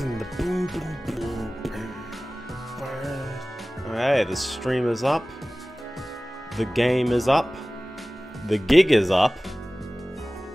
boom, boom, boom, boom, boom. Alright, the stream is up. The game is up. The gig is up.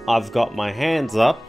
I've got my hands up.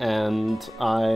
And I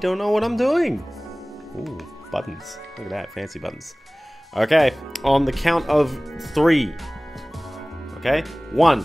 don't know what I'm doing. Ooh, buttons. Look at that, fancy buttons. Okay, on the count of three. Okay, one.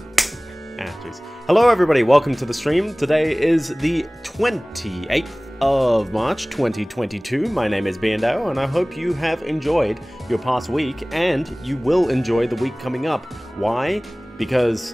Ah, jeez. Hello everybody, welcome to the stream. Today is the 28th of March 2022. My name is Biendeo, and I hope you have enjoyed your past week, and you will enjoy the week coming up. Why? Because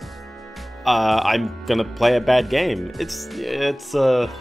uh, I'm gonna play a bad game. It's, it's, uh,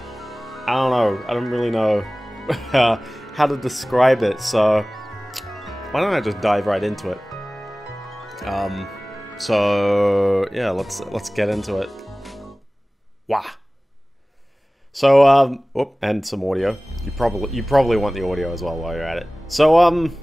I don't know. I don't really know how to describe it, so why don't I just dive right into it? Um, so yeah, let's let's get into it. Wow. So um, oh, and some audio. You probably you probably want the audio as well while you're at it. So um,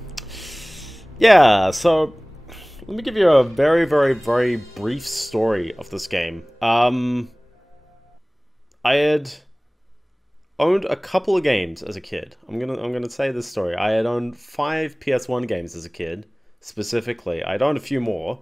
yeah. So let me give you a very very very brief story of this game. Um, I had owned a couple of games as a kid. I'm gonna I'm gonna say this story. I had owned five PS1 games as a kid, specifically. I'd owned a few more,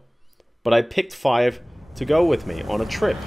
but I picked five to go with me on a trip.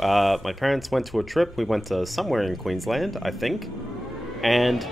Uh, my parents went to a trip. We went to somewhere in Queensland, I think. And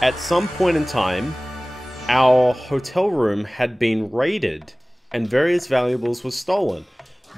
at some point in time, our hotel room had been raided and various valuables were stolen.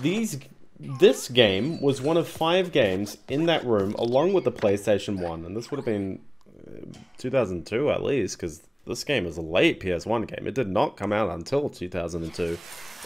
These this game was one of five games in that room along with the PlayStation 1 and this would have been uh, 2002 at least because this game is a late PS1 game. It did not come out until 2002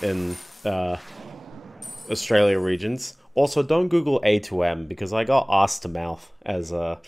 in uh, Australia regions. Also, don't Google A2M because I got ass to mouth as a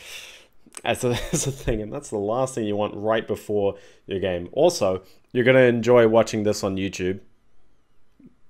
as a, as a thing, and that's the last thing you want right before your game. Also, you're gonna enjoy watching this on YouTube.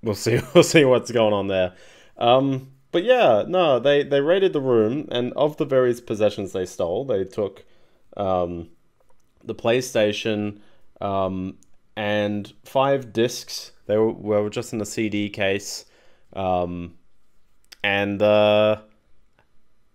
We'll see. We'll see what's going on there. Um, but yeah, no, they they raided the room, and of the various possessions they stole, they took um, the PlayStation um, and five discs. They were, were just in a CD case. Um, and uh,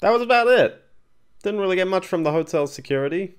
that was about it. Didn't really get much from the hotel security.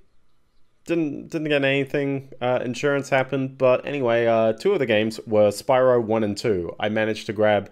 Didn't didn't get anything. Uh, insurance happened, but anyway, uh, two of the games were Spyro One and Two. I managed to grab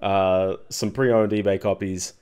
uh, some pre-owned eBay copies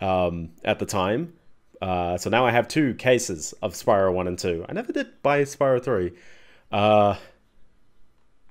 um, at the time. Uh, so now I have two cases of Spyro 1 and 2. I never did buy Spyro 3. Uh,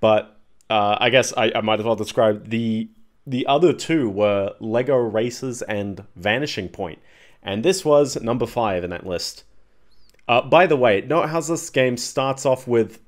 but I guess I, I, might as well describe the the other two were Lego Racers and Vanishing Point, and this was number five in that list. Uh, by the way, note how this game starts off with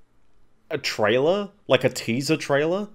a trailer, like a teaser trailer.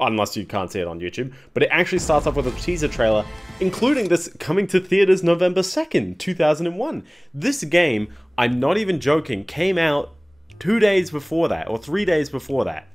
Unless you can't see it on YouTube, but it actually starts off with a teaser trailer, including this coming to theaters November 2nd, 2001. This game, I'm not even joking, came out two days before that, or three days before that.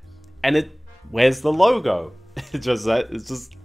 And it, where's the logo? It's just that it's just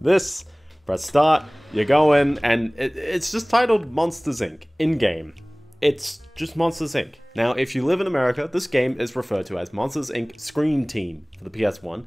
this. Press start. You go in, and it, it's just titled Monsters Inc. in game. It's just Monsters Inc. Now, if you live in America, this game is referred to as Monsters Inc. Scream Team for the PS1.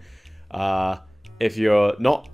Uh, if you're not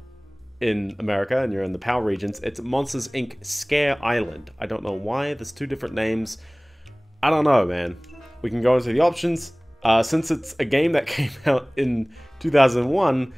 in America and you're in the PAL regions, it's Monsters Inc. Scare Island. I don't know why. There's two different names. I don't know, man. We can go into the options. Uh, since it's a game that came out in 2001,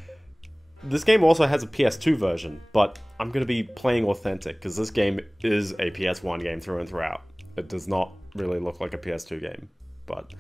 this game also has a PS2 version, but I'm going to be playing authentic because this game is a PS1 game through and throughout. It does not really look like a PS2 game, but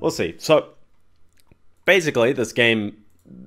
we'll see. So basically, this game,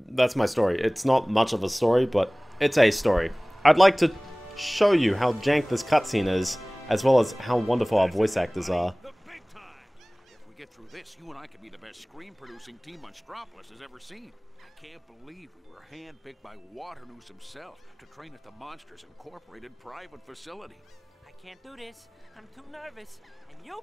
that's my story. It's not much of a story, but it's a story. I'd like to show you how jank this cutscene is, as well as how wonderful our voice actors are. If we get through this, you and I could be the best screen-producing team Monstropolis has ever seen. I can't believe we were handpicked by Waternoose himself to train at the Monsters Incorporated private facility. I can't do this. I'm too nervous. And you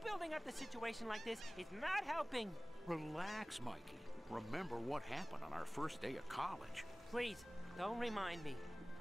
building up the situation like this is not helping. Relax, Mikey. Remember what happened on our first day of college. Please, don't remind me.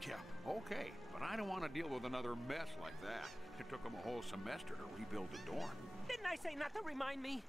Yeah, okay, but I don't want to deal with another mess like that. It took them a whole semester to rebuild the dorm. Didn't I say not to remind me?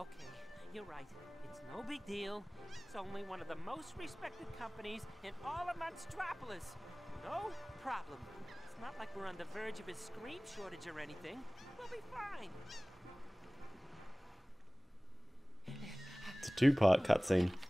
Okay, you're right. It's no big deal. It's only one of the most respected companies in all of Monstropolis. No problem. It's not like we're on the verge of a scream shortage or anything. We'll be fine. It's a two-part cutscene.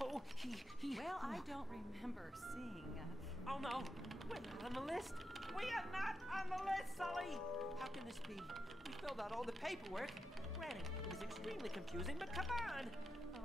Oh, he, he. Well, I don't remember seeing. Uh, Oh no, we're not on the list. We are not on the list, Sully. How can this be? We filled out all the paperwork. Granted, it was extremely confusing, but come on.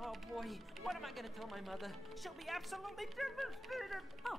Oh boy, what am I gonna tell my mother? She'll be absolutely devastated. oh,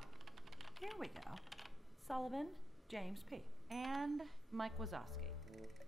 here we go. Sullivan, James P. And Mike Wazowski.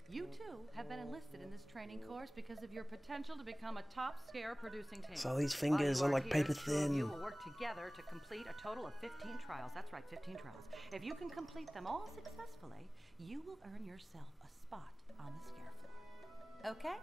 You too have been enlisted in this training course because of your potential to become a top scare producing team. Sully's While fingers are like paper two thin. You will work together to complete a total of 15 trials. That's right, 15 trials. If you can complete them all successfully, you will earn yourself a spot on the scare floor. Okay?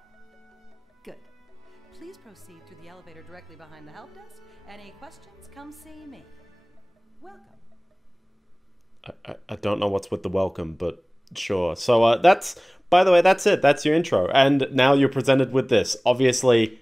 Good. Please proceed through the elevator directly behind the help desk. Any questions, come see me. Welcome. I, I, don't know what's with the welcome, but sure. So uh, that's, by the way, that's it. That's your intro. And now you're presented with this. Obviously,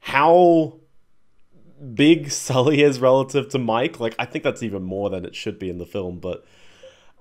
how big Sully is relative to Mike, like, I think that's even more than it should be in the film, but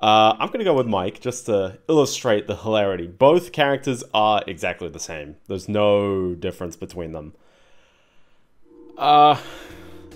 uh, I'm going to go with Mike just to illustrate the hilarity. Both characters are exactly the same, there's no difference between them. Uh,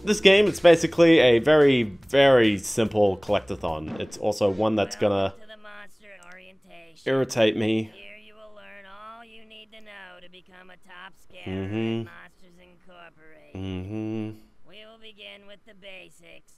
this game it's basically a very, very simple collectathon. It's also one that's gonna Welcome to the monster orientation. irritate me. Here you will learn all you need to know to become a top scarer Mhm. at Monsters Incorporated. hmm We will begin with the basics.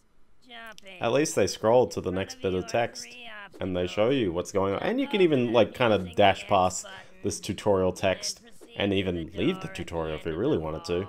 At least they scroll to the next bit of text, and they show you what's going on. And you can even like kind of dash past this tutorial text and even leave the tutorial if you really wanted to.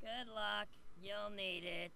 Good luck. You'll need it.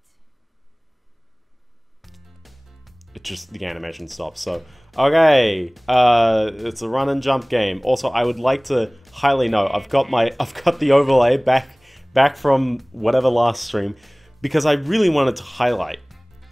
it just the animation stops. So okay, uh, it's a run and jump game. Also, I would like to highly note I've got my I've got the overlay back back from whatever last stream because I really wanted to highlight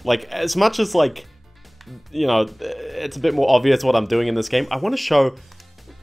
like as much as like you know it's a bit more obvious what I'm doing in this game. I want to show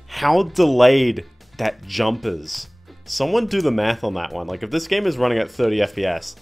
how delayed that jump is. Someone do the math on that one. Like if this game is running at 30 FPS,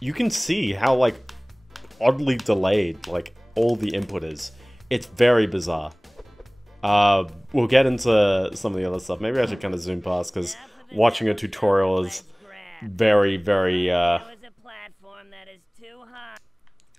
you can see how like oddly delayed like all the input is. It's very bizarre. Uh, we'll get into some of the other stuff. Maybe I should kind of zoom past because watching a tutorial is very, very. Uh, There was a platform that is too high.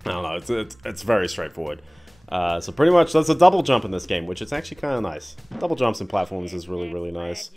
I don't know. It's it's, it's very straightforward. Uh, so pretty much that's a double jump in this game, which is actually kind of nice. Double jumps in platforms is really really nice.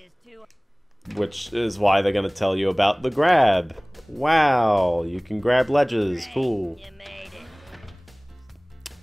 Which is why they're gonna tell you about the grab. Wow, you can grab ledges. Cool.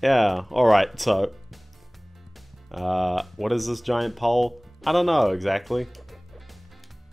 Yeah, alright, so. Uh, what is this giant pole? I don't know exactly.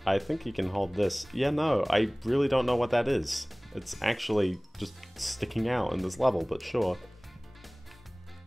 I think you can hold this. Yeah, no, I really don't know what that is. It's actually just sticking out in this level, but sure.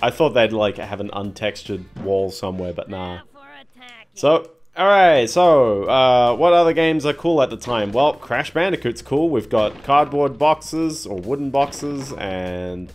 I thought they'd, like, have an untextured wall somewhere, but nah. Now for attacking. So, alright, so, uh, what other games are cool at the time? Well, Crash Bandicoot's cool. We've got cardboard boxes, or wooden boxes, and...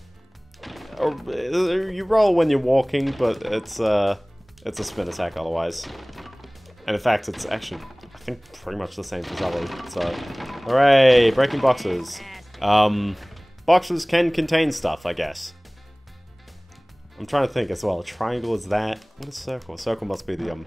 uh, you roll when you're walking, but it's, uh, it's a spin attack otherwise. And in fact, it's actually, I think, pretty much the same for Sully. So, hooray, breaking boxes. Um, boxes can contain stuff, I guess. I'm trying to think as well. A triangle is that. What is a circle? Circle must be the um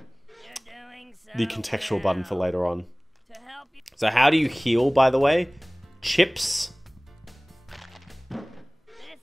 so the contextual button for later on. To help you So how do you heal, by the way? Chips. This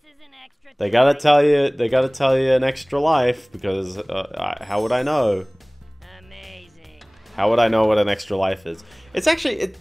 is an extra They gotta tell you. They gotta tell you an extra life because uh, I, how would I know? Amazing. How would I know what an extra life is? It's actually it.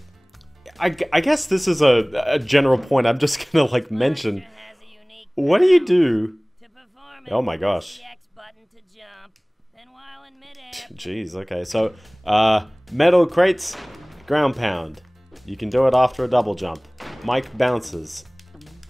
I, I guess this is a, a general point. I'm just gonna like mention. What do you do? Oh my gosh. Jeez. Okay. So uh, metal crates, ground pound. You can do it after a double jump. Mike bounces.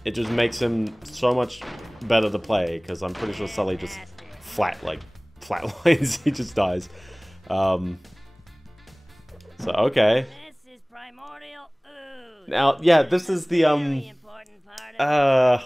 It just makes him so much better to play because I'm pretty sure Sully just flat like flatlines. he just dies. Um, so okay. this is primordial ooze. Now yeah, this is the um. Very important part of uh.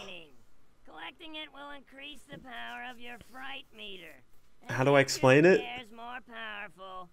Collecting it will increase the power of your fright meter. How do I explain it? more powerful.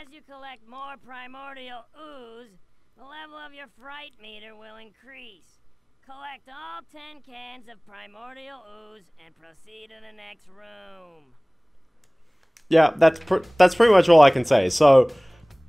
As you collect more primordial ooze, the level of your fright meter will increase. Collect all ten cans of primordial ooze and proceed to the next room. Yeah, that's pr that's pretty much all I can say. So,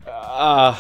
uh,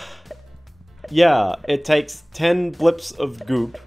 yeah, it takes 10 blips of goop.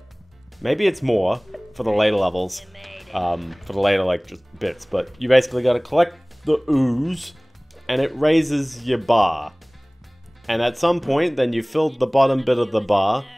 Maybe it's more for the later levels. You made it. Um, for the later, like, just bits. But you basically gotta collect the ooze, and it raises your bar. And at some point, then you filled the bottom bit of the bar. Nerve.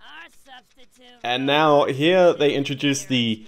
Our substitute And now, here they introduce the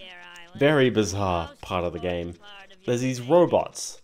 very bizarre part of the game. Part of your There's these robots.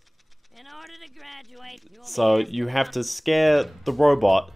In order to graduate, you will So you have to scare the robot,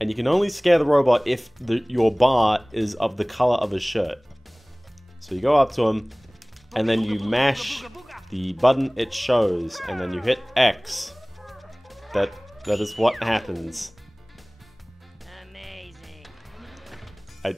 and you can only scare the robot if the, your bar is of the color of his shirt. So you go up to him, and then you mash the button it shows, and then you hit X. That that is what happens. Amazing. I,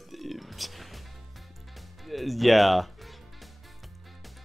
yeah.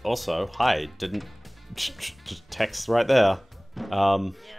Also, hi, didn't text right there. Um, You're doing really well.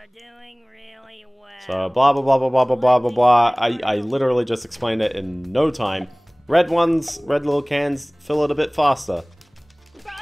So blah blah blah blah blah blah blah blah blah. I, I literally just explained it in no time. Red ones, red little cans, fill it a bit faster.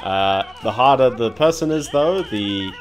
Uh, the harder the person is though, the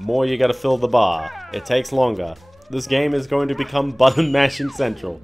more you gotta fill the bar. It takes longer. This game is going to become button mashing central.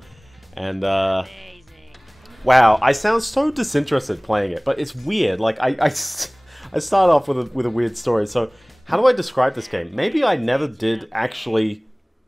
And uh, wow, I sound so disinterested playing it, but it's weird. Like I I start off with a, with a weird story. So how do I describe this game? Maybe I never did actually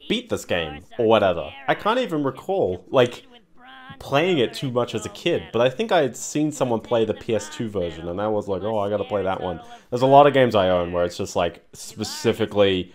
beat this game or whatever. I can't even recall like playing it too much as a kid, but I think I had seen someone play the PS2 version and I was like, "Oh, I got to play that one." There's a lot of games I own where it's just like specifically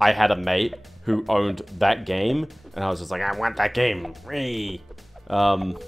I had a mate who owned that game and I was just like, "I want that game." Whee! Um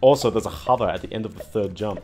also, there's a hover at the end of the third jump.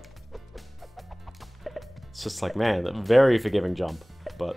It's just like, man, a very forgiving jump, but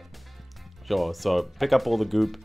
sure. So pick up all the goop,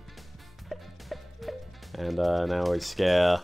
and uh, now we scare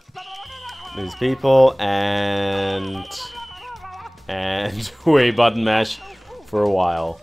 these people, and and we button mash for a while.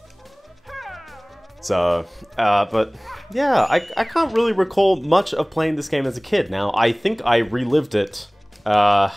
So, uh, but yeah, I, I can't really recall much of playing this game as a kid. Now, I think I relived it, uh,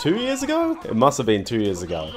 two years ago? It must have been two years ago.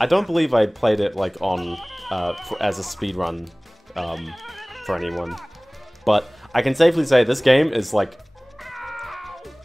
I don't believe I played it, like, on, uh, for, as a speedrun, um, for anyone. But I can safely say this game is, like,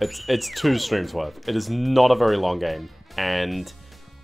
it's, it's two streams worth. It is not a very long game. And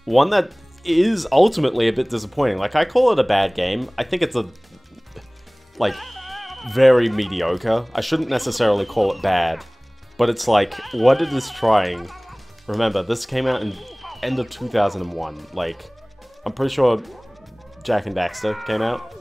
one that is ultimately a bit disappointing. Like, I call it a bad game. I think it's a, like, very mediocre. I shouldn't necessarily call it bad. But it's like, what it is trying. Remember, this came out in end of 2001. Like, I'm pretty sure Jak and Daxter came out.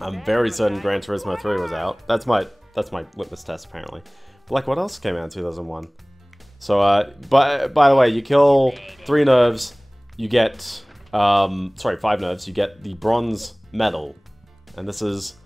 I'm very certain Gran Turismo 3 was out. That's my that's my litmus test apparently. But like, what else came out in 2001? So, uh, by, by the way, you kill three nerves, you get, um, sorry, five nerves, you get the bronze medal. And this is,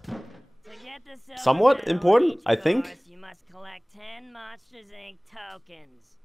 Somewhat important, I think. You must collect 10 Monsters Inc. tokens.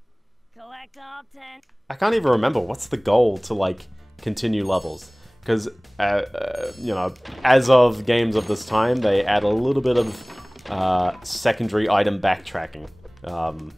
Collect all 10 I can't even remember, what's the goal to, like, continue levels? Because, uh, uh, you know, as of games of this time, they add a little bit of uh, secondary item backtracking. Um,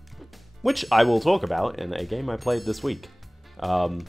which I will talk about in a game I played this week. Um,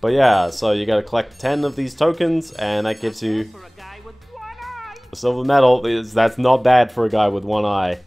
but yeah, so you gotta collect 10 of these tokens, and that gives you a guy with one eye. a silver medal. Is- That's not bad for a guy with one eye.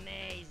Amazing.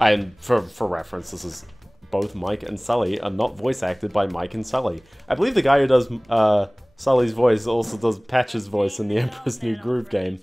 And for, for reference, this is both Mike and Sully are not voice acted by Mike and Sully. I believe the guy who does uh, Sully's voice also does Pacha's voice in the Emperor's New Groove game.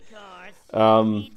Um,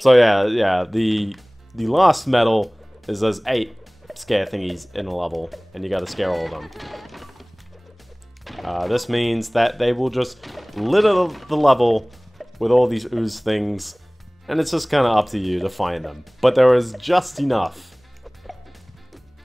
So yeah, yeah, the the last medal is there's eight scare thingies in a level, and you gotta scare all of them. Uh, this means that they will just litter the level with all these ooze things, and it's just kind of up to you to find them. But there is just enough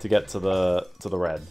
to get to the to the red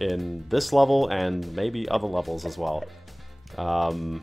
in this level and maybe other levels as well. Um,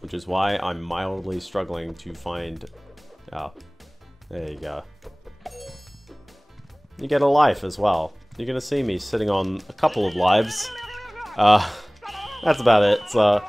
which is why I'm mildly struggling to find... Oh, there you go. You get a life as well. You're gonna see me sitting on a couple of lives. Uh, that's about it. So,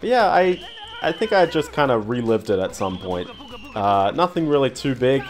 but yeah, I, I think I just kind of relived it at some point. Uh, nothing really too big.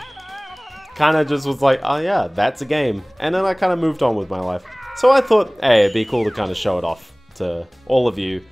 Kind of just was like, oh yeah, that's a game. And then I kind of moved on with my life. So I thought, hey, it'd be cool to kind of show it off to all of you.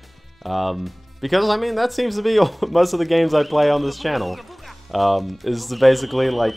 Um, because, I mean, that seems to be all, most of the games I play on this channel. Um, is to basically, like,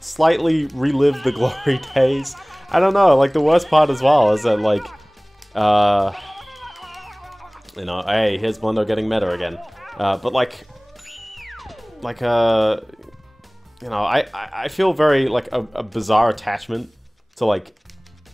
slightly relive the glory days. I don't know, like, the worst part as well is that, like, uh... You know, hey, here's Biendeo getting meta again. Uh, but, like... Like, uh... You know, I, I, feel very, like, a, a bizarre attachment to, like,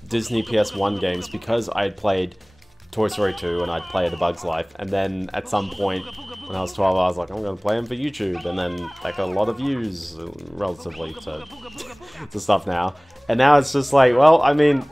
Disney PS1 games because I had played Toy Story 2 and I'd played A Bug's Life. And then at some point when I was 12, I was like, I'm going to play them for YouTube. And then like a lot of views relatively to, to stuff now. And now it's just like, well, I mean,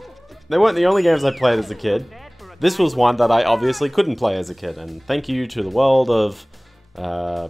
they weren't the only games I played as a kid. This was one that I obviously couldn't play as a kid. And thank you to the world of uh,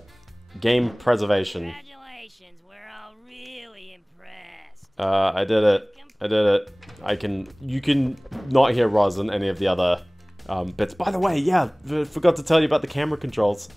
game preservation. Congratulations, we're all really impressed. Uh, I did it. I did it. I can. You can not hear Roz in any of the other um, bits. By the way, yeah, forgot to tell you about the camera controls.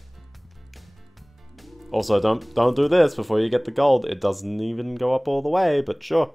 Also, don't don't do this before you get the gold. It doesn't even go up all the way, but sure.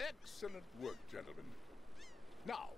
Excellent work, gentlemen. Now,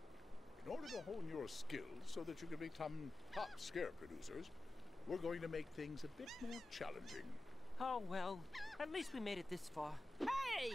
in order to hone your skills so that you can become top scare producers, we're going to make things a bit more challenging. Oh, well, at least we made it this far. Hey!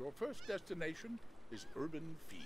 Your first destination is Urban Field.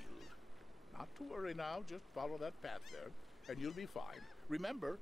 Not to worry now, just follow that path there, and you'll be fine. Remember,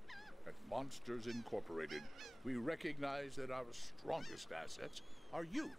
at Monsters Incorporated, we recognize that our strongest assets are you,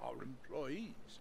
our employees.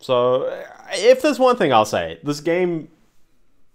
So, if there's one thing I'll say, this game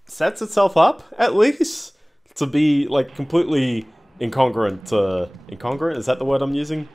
sets itself up, at least, to be, like, completely incongruent to... Incongruent? Is that the word I'm using?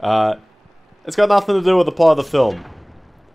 Uh, it's got nothing to do with the plot of the film.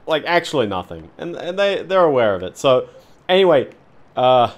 Like, actually nothing. And, and they, they're aware of it. So, anyway, uh,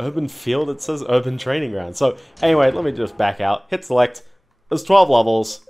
Urban Field, it says Urban Training Ground. So, anyway, let me just back out. Hit select. There's 12 levels.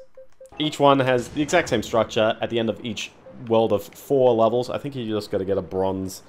Each one has the exact same structure. At the end of each world of four levels, I think you just got to get a bronze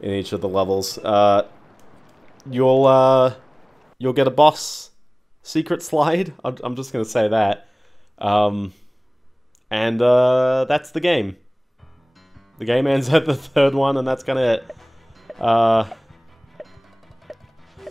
in each of the levels. Uh, you'll, uh, you'll get a boss secret slide. I'm, I'm just going to say that. Um, and uh, that's the game. The game ends at the third one, and that's kind of it. Uh,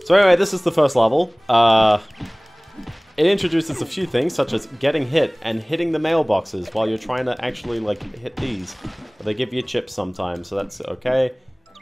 so anyway, this is the first level. Uh, it introduces a few things, such as getting hit and hitting the mailboxes while you're trying to actually, like, hit these. They give you chips sometimes, so that's okay.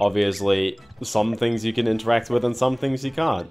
Obviously, some things you can interact with and some things you can't.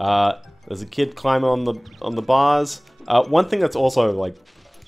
Uh, there's a kid climbing on the on the bars. Uh, one thing that's also, like,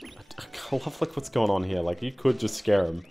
I love, like, what's going on here. Like, you could just scare him.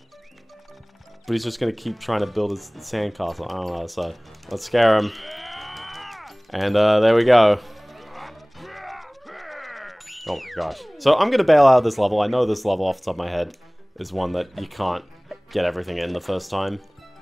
But he's just gonna keep trying to build his sandcastle. I don't know, so let's scare him. And, uh, there we go. Oh my gosh. So I'm gonna bail out of this level. I know this level off the top of my head is one that you can't get everything in the first time.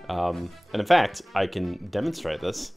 Um, and in fact, I can demonstrate this.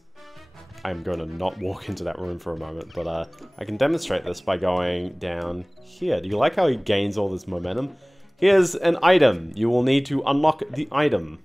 I'm going to not walk into that room for a moment, but uh, I can demonstrate this by going down here. Do you like how he gains all this momentum? Here's an item. You will need to unlock the item.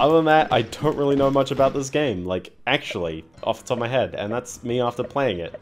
Other than that, I don't really know much about this game, like, actually, off the top of my head, and that's me after playing it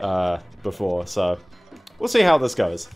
uh, before, so we'll see how this goes.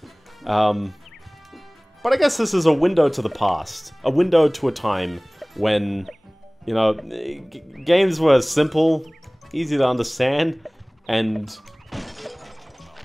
Um, but I guess this is a window to the past, a window to a time when you know, games were simple, easy to understand, and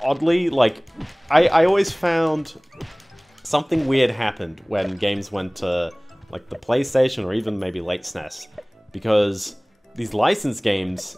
oddly, like, I, I always found something weird happened when games went to, like, the PlayStation or even maybe late SNES. Because these licensed games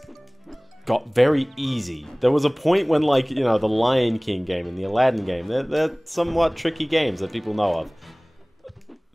got very easy. There was a point when, like, you know, the Lion King game and the Aladdin game, they're, they're somewhat tricky games that people know of.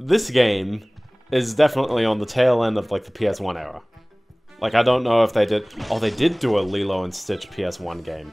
This game is definitely on the tail end of like the PS1 era. Like I don't know if they did. Oh, they did do a Lilo and Stitch PS1 game.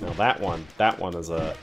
Now that one, that one is a,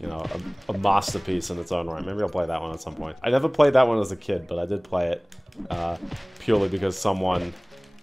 you know, a, a, masterpiece in its own right. Maybe I'll play that one at some point. I never played that one as a kid, but I did play it uh, purely because someone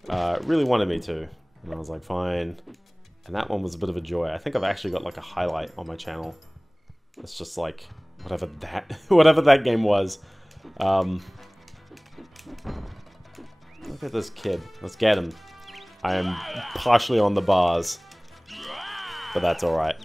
uh, really wanted me to, and I was like, fine. And that one was a bit of a joy. I think I've actually got like a highlight on my channel. It's just like whatever that whatever that game was. Um, Look at this kid. Let's get him. I am partially on the bars. but that's alright.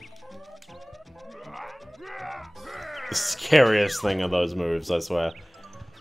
The scariest thing are those moves, I swear.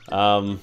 Um,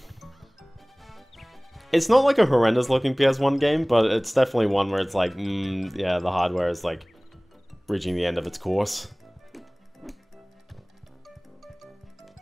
it's not like a horrendous looking PS1 game, but it's definitely one where it's like, mm, yeah, the hardware is like reaching the end of its course.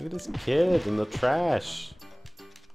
Look at this kid in the trash.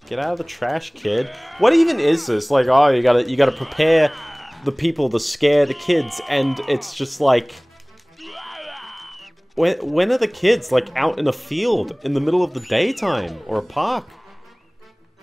Get out of the trash, kid. What even is this? Like, oh, you gotta you gotta prepare the people to scare the kids, and it's just like, when when are the kids like out in a field in the middle of the daytime or a park?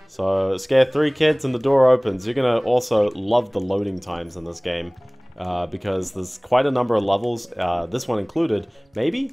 So scare three kids and the door opens. You're gonna also love the loading times in this game. Uh, because there's quite a number of levels, uh, this one included, maybe?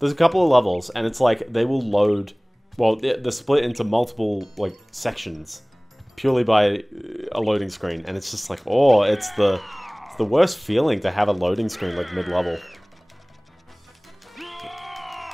There's a couple of levels, and it's like they will load well, they're split into multiple, like, sections. Purely by a loading screen. And it's just like, oh, it's the, it's the worst feeling to have a loading screen, like, mid-level.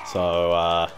So, uh...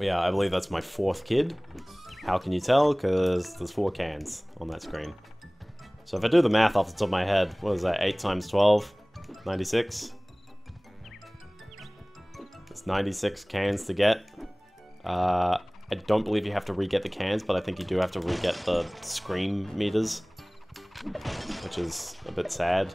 Yeah, I believe that's my fourth kid. How can you tell? Because there's four cans on that screen. So if I do the math off the top of my head, what is that, 8 times 12? 96? 96 cans to get. Uh, I don't believe you have to re-get the cans, but I think you do have to re-get the scream meters. Which is a bit sad.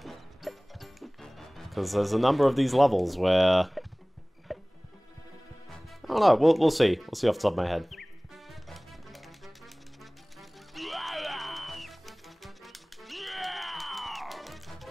Because there's a number of these levels where... I don't know, we'll, we'll see. We'll see off the top of my head.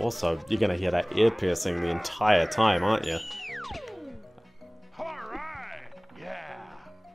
Also, you're gonna hear that ear piercing the entire time, aren't you?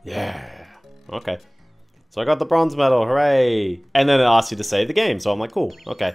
Yeah. Okay. So I got the bronze medal, hooray! And then it asks you to save the game, so I'm like, cool, okay.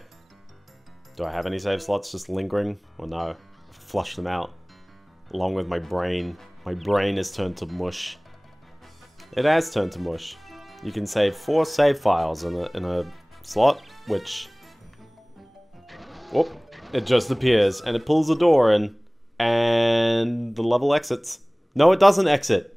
Do I have any save slots just lingering? Well, no. Flush them out. Along with my brain. My brain has turned to mush. It has turned to mush. You can save four save files in a, in a slot, which... Whoop. It just appears, and it pulls the door in, and the level exits. No, it doesn't exit.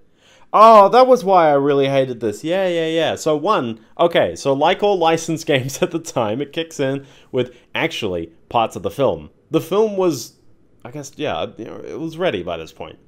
Oh, that was why I really hated this. Yeah, yeah, yeah. So one, okay, so like all licensed games at the time, it kicks in with actually parts of the film. The film was, I guess, yeah, it was ready by this point.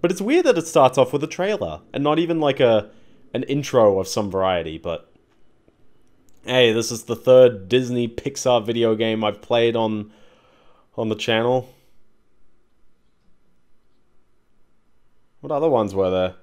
But it's weird that it starts off with a trailer and not even like a an intro of some variety, but hey, this is the third Disney Pixar video game I've played on on the channel. What other ones were there?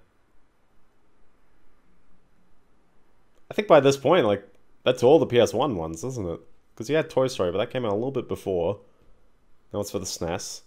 I think by this point, like, that's all the PS1 ones, isn't it? Because you had Toy Story, but that came out a little bit before. Now it's for the SNES.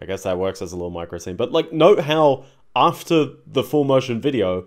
I guess that works as a little micro scene. But, like, note how after the full motion video,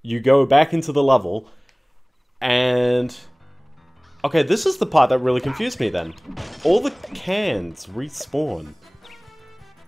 you go back into the level, and Okay, this is the part that really confused me then. All the cans respawn.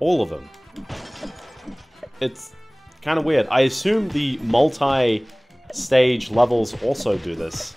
All of them. It's kind of weird. I assume the multi-stage levels also do this.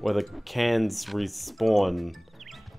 Where the cans respawn.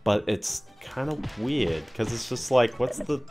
But it's kind of weird, because it's just like, what's the...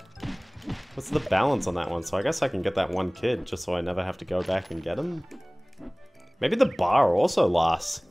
What's the balance on that one? So I guess I can get that one kid, just so I never have to go back and get him? Maybe the bar also lasts.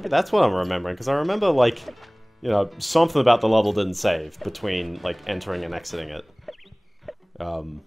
Maybe that's what I'm remembering, because I remember, like, you know, something about the level didn't save between, like, entering and exiting it. Um,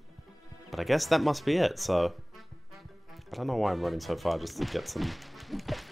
but I guess that must be it, so... I don't know why I'm running so far, just to get some,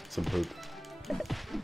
some poop.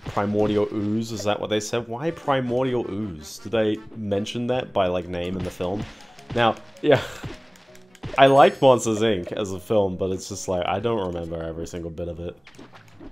Primordial Ooze, is that what they said? Why Primordial Ooze? Did they mention that by, like, name in the film? Now, yeah... I like Monsters, Inc. as a film, but it's just like, I don't remember every single bit of it.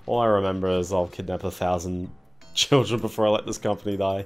All I remember is I'll kidnap a thousand children before I let this company die.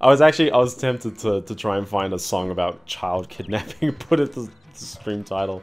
I was actually, I was tempted to, to try and find a song about child kidnapping put it the, the stream title.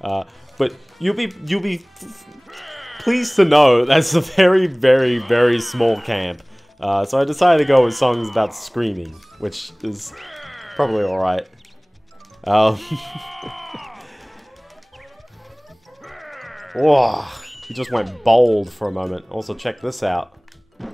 Uh, but you'll be, you'll be pleased to know that's a very, very, very small camp. Uh, so I decided to go with songs about screaming, which is probably alright. Um, Whoa. He just went bold for a moment. Also, check this out.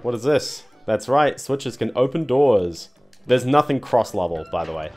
What is this? That's right, switches can open doors. There's nothing cross-level, by the way.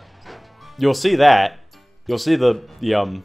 you'll see that. You'll see the the um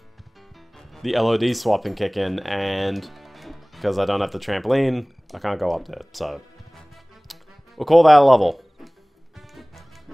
the LOD swapping kick in, and because I don't have the trampoline, I can't go up there. So we'll call that a level.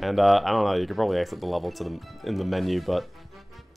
And uh, I don't know. You could probably exit the level to the in the menu, but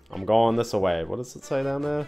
I'm going this away. What does it say down there?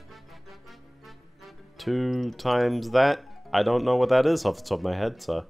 Two times that. I don't know what that is off the top of my head. So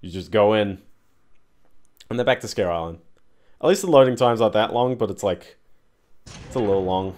you just go in, and they're back to Scare Island. At least the loading time's not that long, but it's like it's a little long.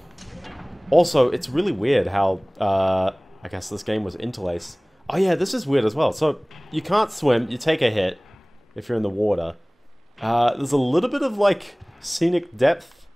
Also, it's really weird how uh, I guess this game was interlaced. Oh yeah, this is weird as well. So you can't swim. You take a hit if you're in the water. Uh, there's a little bit of like scenic depth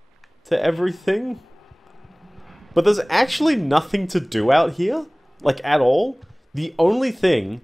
to everything. But there's actually nothing to do out here, like at all. The only thing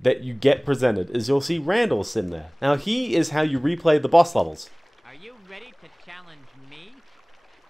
that you get presented is you'll see Randall sitting there. Now he is how you replay the boss levels. Are you ready to challenge me?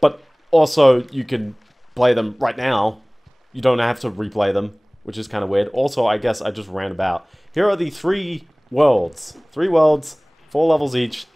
But also you can play them right now. You don't have to replay them, which is kind of weird. Also, I guess I just ran about. Here are the three worlds. Three worlds, four levels each.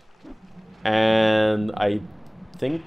And I think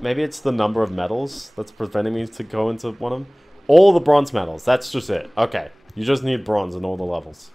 maybe it's the number of medals that's preventing me to go into one of them. All the bronze medals. That's just it. Okay. You just need bronze in all the levels.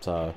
So.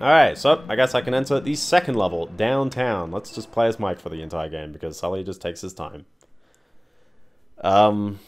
Alright, so I guess I can enter the second level, downtown. Let's just play as Mike for the entire game because Sully just takes his time. Um,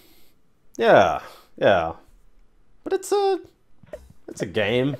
yeah, yeah. But it's a, it's a game.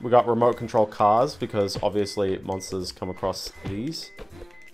We got remote control cars because obviously monsters come across these.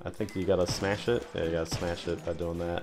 I think you gotta smash it. Yeah, you gotta smash it by doing that.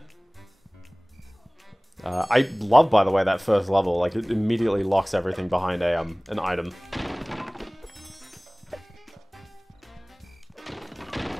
Uh, I love, by the way, that first level. Like, it immediately locks everything behind a um an item.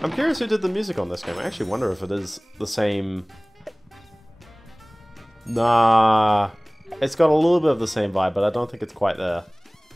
I'm curious who did the music on this game. I actually wonder if it is the same... Nah... It's got a little bit of the same vibe, but I don't think it's quite there.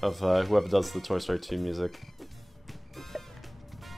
Of uh, whoever does the Toy Story 2 music.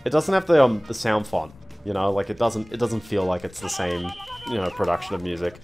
It doesn't have the um the sound font, you know, like it doesn't it doesn't feel like it's the same, you know, production of music.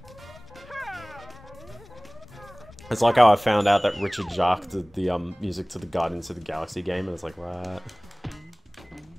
It's like how I found out that Richard Jacques did the um, music to the Guardians of the Galaxy game, and it's like, what?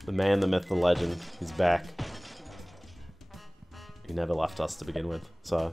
The man, the myth, the legend. He's back. He never left us to begin with, so...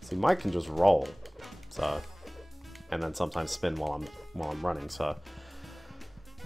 See, Mike can just roll, so... And then sometimes spin while I'm while I'm running, so...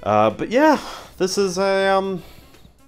Uh, but yeah, this is a, um...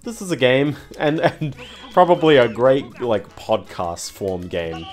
This is a game, and, and probably a great, like, podcast form game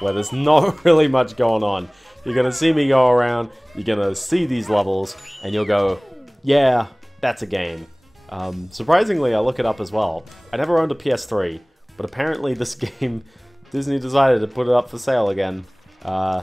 where there's not really much going on. You're gonna see me go around, you're gonna see these levels, and you'll go, yeah, that's a game. Um, surprisingly, I look it up as well. I never owned a PS3, but apparently this game, Disney decided to put it up for sale again. Uh,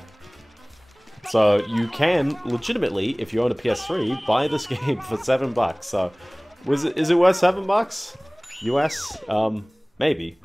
so you can legitimately, if you own a PS3, buy this game for seven bucks. So, was it is it worth seven bucks? US? Um, maybe.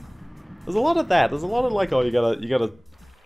There's a lot of that. There's a lot of like, oh, you gotta you gotta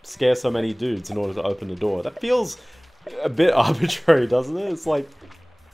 scare so many dudes in order to open the door. That feels a bit arbitrary, doesn't it? It's like,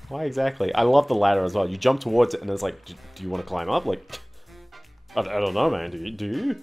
why exactly? I love the ladder as well. You jump towards it and it's like, do, you want to climb up? Like, I, I, don't know, man. Do you? Do you?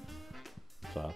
So,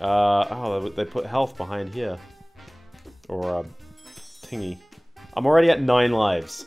uh, oh, they put health behind here. Or, a thingy. I'm already at nine lives.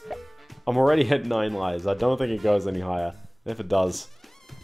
I'm already at nine lives. I don't think it goes any higher. If it does,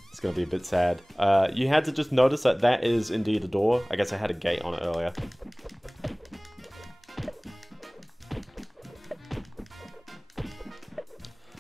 it's going to be a bit sad. Uh, you had to just notice that that is indeed a door. I guess I had a gate on it earlier.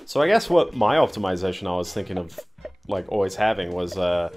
So I guess what my optimization I was thinking of, like, always having was uh,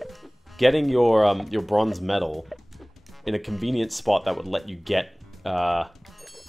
getting your um, your bronze medal in a convenient spot that would let you get, uh,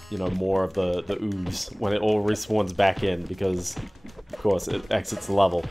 you know, more of the, the ooze when it all respawns back in because, of course, it exits the level.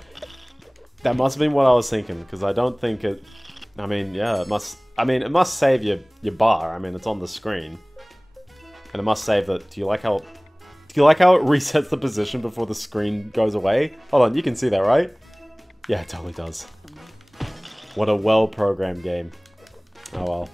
That must have been what I was thinking, because I don't think it... I mean, yeah, it must... I mean, it must save your, your bar. I mean, it's on the screen. And it must save that... Do you like how... Do you like how it resets the position before the screen goes away? Hold on, you can see that, right? Yeah, it totally does. What a well-programmed game. Oh well.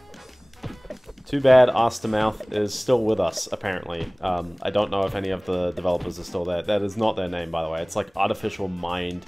Too bad Astermouth is still with us, apparently. Um, I don't know if any of the developers are still there. That is not their name, by the way. It's like Artificial Mind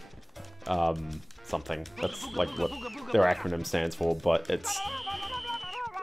um, something. That's like what their acronym stands for, but it's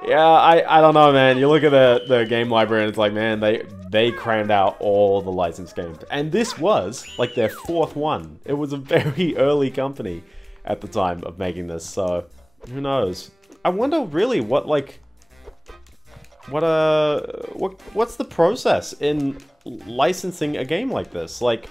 Yeah, I, I don't know, man. You look at the, the game library and it's like, man, they they crammed out all the licensed games. And this was, like, their fourth one. It was a very early company at the time of making this, so who knows? I wonder really what, like, what, uh, what, what's the process in licensing a game like this? Like,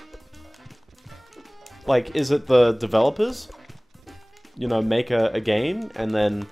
like, is it the developers, you know, make a, a game and then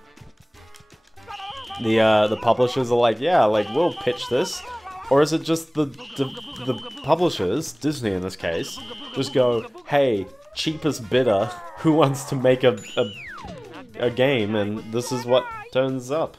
the uh, the publishers are like, yeah, like we'll pitch this, or is it just the, the publishers, Disney in this case, just go, hey, cheapest bidder, who wants to make a a, a game, and this is what turns up.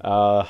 Uh,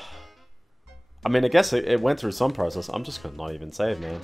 I mean, I guess it, it went through some process. I'm just gonna not even save, man.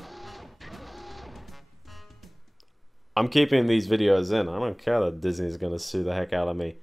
I'm keeping these videos in. I don't care that Disney's gonna sue the heck out of me.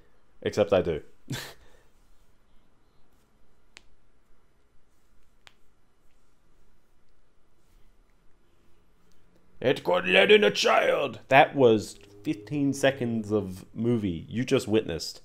Except I do. It could let in a child. That was 15 seconds of movie you just witnessed.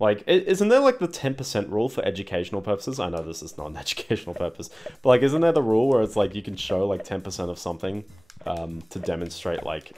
Like, isn't there like the 10% rule for educational purposes? I know this is not an educational purpose, but like, isn't there the rule where it's like you can show like 10% of something um, to demonstrate like,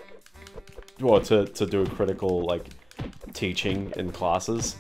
or to, to do a critical like teaching in classes?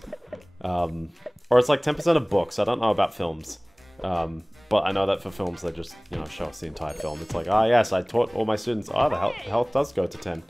Um, or it's like 10% of books. I don't know about films. Um, but I know that for films, they just, you know, show us the entire film. It's like, ah, yes, I taught all my students, ah, the health, health does go to 10.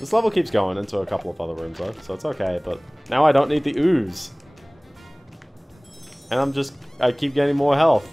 This level keeps going into a couple of other rooms, though, so it's okay, but now I don't need the ooze. And I'm just, I keep getting more health.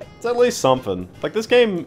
It's at least something. Like, this game,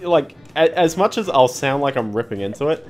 like, as much as I'll sound like I'm ripping into it,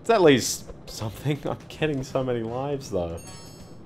it's at least something. I'm getting so many lives, though.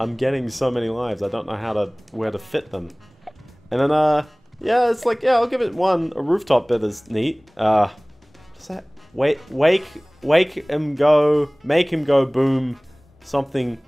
I'm getting so many lives. I don't know how to where to fit them. And then, uh, yeah, it's like, yeah, I'll give it one. A rooftop bit is neat. Uh, what's that? Wait, wake, wake him go, make him go boom, something,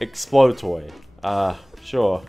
explode toy. Uh, sure.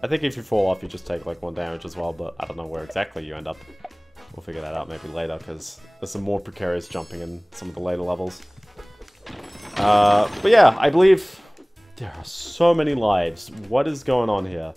I think if you fall off, you just take like one damage as well, but I don't know where exactly you end up. We'll figure that out maybe later, because there's some more precarious jumping in some of the later levels. Uh, but yeah, I believe there are so many lives. What is going on here?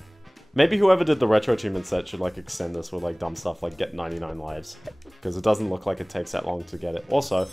Maybe whoever did the retro achievement set should like extend this with like dumb stuff like get 99 lives. Because it doesn't look like it takes that long to get it. Also,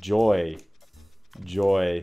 joy. Joy.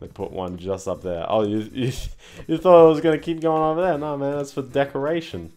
They put one just up there. Oh, you, you, you thought it was going to keep going over there? No, man, that's for decoration.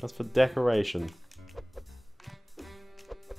That's for decoration.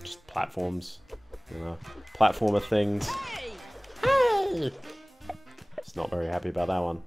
Just platforms. You know, platformer things. Just not very happy about that one.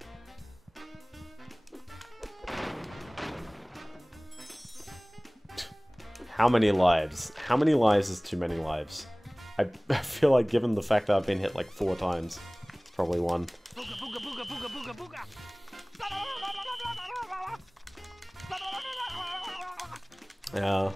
How many lives? How many lives is too many lives? I, I feel like given the fact that I've been hit like four times, it's probably one. Yeah.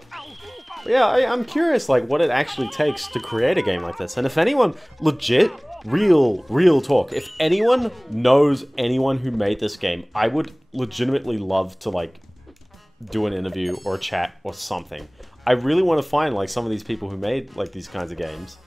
Yeah, I, I'm curious, like, what it actually takes to create a game like this. And if anyone, legit, real, real talk, if anyone knows anyone who made this game, I would legitimately love to, like, do an interview or a chat or something. I really want to find, like, some of these people who made, like, these kinds of games.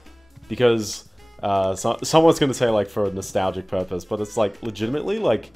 Because, uh, so, someone's going to say, like, for a nostalgic purpose, but it's, like, legitimately, like,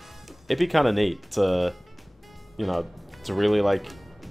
it'd be kind of neat to, you know, to really, like,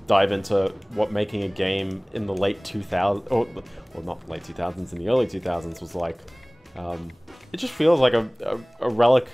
dive into what making a game in the late 2000s, or well, not late 2000s, in the early 2000s was like. Um, it just feels like a, a, a relic,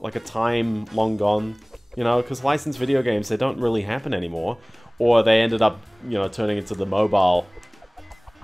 like a time long gone, you know, because licensed video games, they don't really happen anymore, or they ended up, you know, turning into the mobile,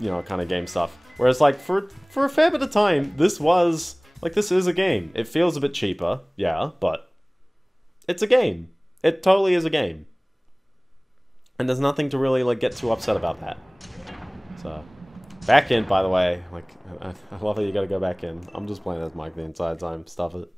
you know, kind of game stuff. Whereas, like, for, for a fair bit of time, this was, like, this is a game. It feels a bit cheaper, yeah, but it's a game. It totally is a game. And there's nothing to really like get too upset about that. So, back in, by the way. Like, I, love that you gotta go back in. I'm just playing as Mike the entire time. Stuff it.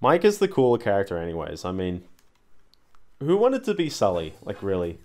Mike is the cooler character anyways. I mean, who wanted to be Sully? Like, really?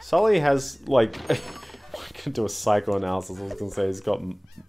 Sully has, like... I can do a psychoanalysis. I was gonna say he's got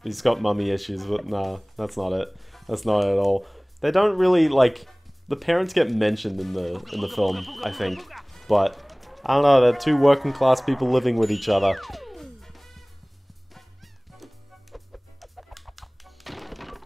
he's got mummy issues, but nah, that's not it. That's not it at all. They don't really like the parents get mentioned in the in the film, I think, but I don't know. They're two working class people living with each other.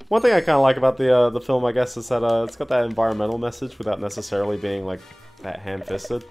One thing I kind of like about the uh, the film, I guess, is that uh, it's got that environmental message without necessarily being like that ham-fisted.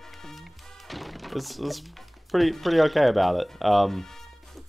It's, it's pretty pretty okay about it. Um,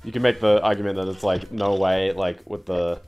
you can make the argument that it's like no way, like with the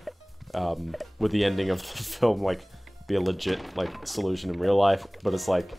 um, with the ending of the film, like be a legit like solution in real life, but it's like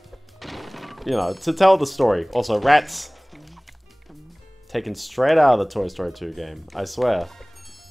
you know to tell the story. Also, rats taken straight out of the Toy Story 2 game. I swear.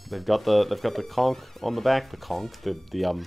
They've got the they've got the conch on the back, the conch, the the um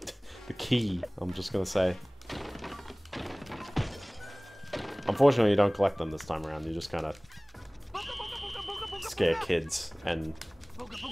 the key. I'm just gonna say. Unfortunately, you don't collect them this time around. You just kind of scare kids and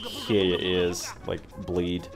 hear your ears like bleed.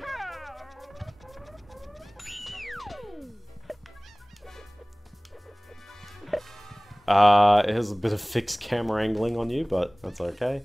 Uh, it has a bit of fixed camera angling on you, but that's okay.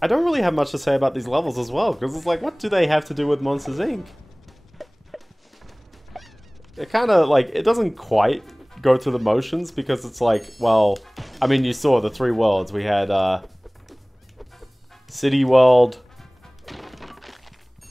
I don't really have much to say about these levels as well, because it's like, what do they have to do with Monsters, Inc.? It kind of, like, it doesn't quite go to the motions, because it's like, well, I mean, you saw the three worlds. We had, uh, City World,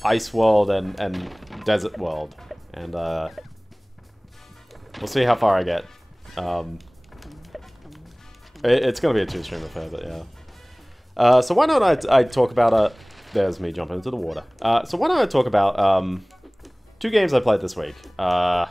Ice World, and, and Desert World. And, uh, we'll see how far I get. Um, it, it's gonna be a two-stream affair, but yeah. Uh, so why don't I, I talk about, uh, there's me jumping into the water. Uh, so why don't I talk about, um, two games I played this week. Uh,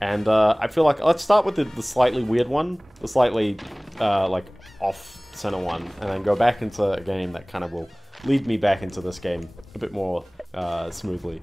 and, uh, I feel like, let's start with the, the slightly weird one, the slightly, uh, like, off-center one, and then go back into a game that kind of will lead me back into this game a bit more, uh, smoothly.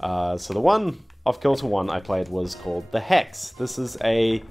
Uh, so the one off-kilter one I played was called The Hex. This is a,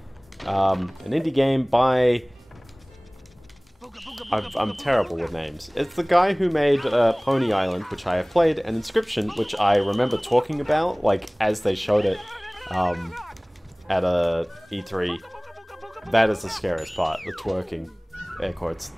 um, an indie game by i am terrible with names. It's the guy who made uh, Pony Island, which I have played, and Inscryption, which I remember talking about, like, as they showed it um, at a E3. That is the scariest part, the twerking. Air quotes.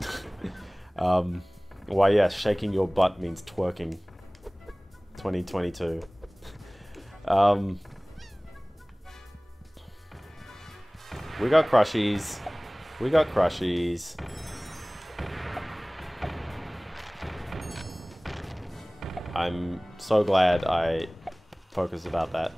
um, why, yes, shaking your butt means twerking. 2022. um, we got crushies. We got crushies. I'm so glad I focused about that.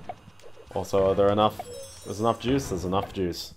Also, are there enough... There's enough juice? There's enough juice.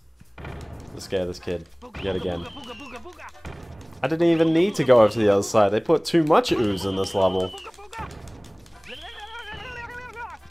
To scare this kid. Yet again. I didn't even need to go over to the other side. They put too much ooze in this level.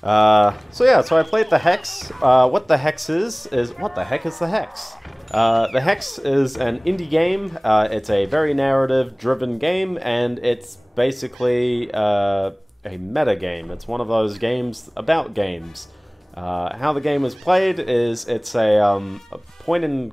Uh, so yeah, so I played the Hex. Uh, what the Hex is, is... What the heck is the Hex? Uh, the Hex is an indie game. Uh, it's a very narrative-driven game, and it's basically uh, a meta game. It's one of those games about games. Uh, how the game is played is it's a, um, a point and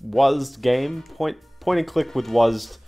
was game, point point and click with was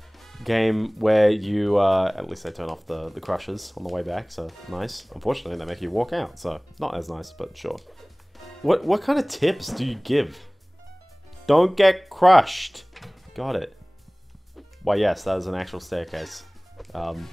game where you uh, at least they turn off the the crushes on the way back, so nice. Unfortunately, they make you walk out, so not as nice, but sure. What what kind of tips do you give? Don't get crushed. Got it. Why, yes, that is an actual staircase. Um,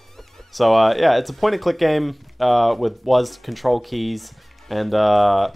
so, uh, yeah, it's a point-and-click game uh, with WASD control keys, and uh,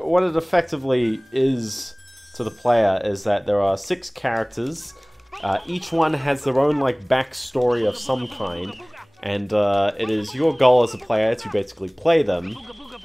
what it effectively is to the player is that there are six characters. Uh, each one has their own, like, backstory of some kind, and uh, it is your goal as a player to basically play them,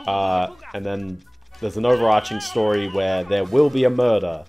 uh, and then there's an overarching story where there will be a murder.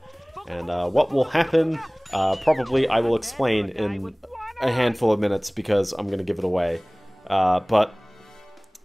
And uh, what will happen, uh, probably I will explain in a handful of minutes because I'm to give it away. Uh, but,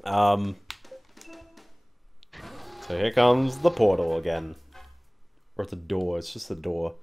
um, so here comes the portal again. Or the door, it's just the door.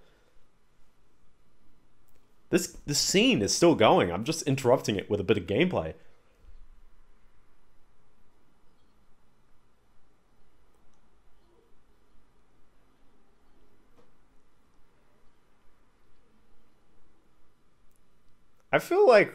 This, this scene is still going, I'm just interrupting it with a bit of gameplay. I feel like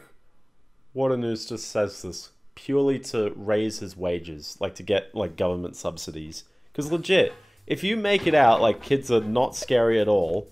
Waternoose just says this purely to raise his wages, like to get like government subsidies. Because legit, if you make it out like kids are not scary at all,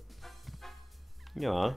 you know,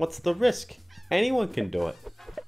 what's the risk? Anyone can do it.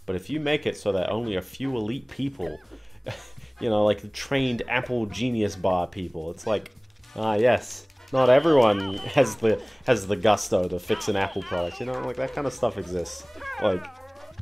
But if you make it so that only a few elite people, you know, like the trained Apple Genius Bar people, it's like, ah, yes, not everyone has the has the gusto to fix an Apple product. You know, like that kind of stuff exists. Like,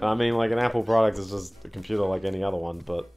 I mean, like an Apple product is just a computer like any other one, but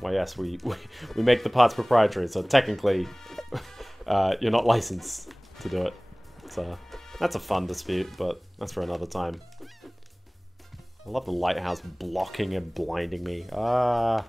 well, yes, we we, we make the parts proprietary, so technically, uh, you're not licensed to do it. So that's a fun dispute, but that's for another time. I love the lighthouse blocking and blinding me. Ah.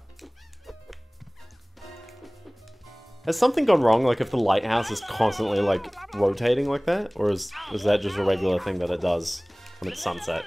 Has something gone wrong, like if the lighthouse is constantly, like, rotating like that? Or is, is that just a regular thing that it does when it's sunset?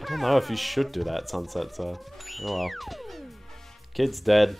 I don't know if you should do that sunset, so... Oh well. Kid's dead.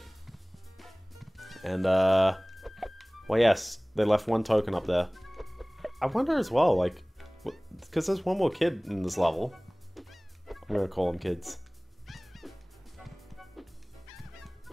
And, uh... Well, yes, they left one token up there. I wonder as well, like... Because there's one more kid in this level. I'm gonna call them kids.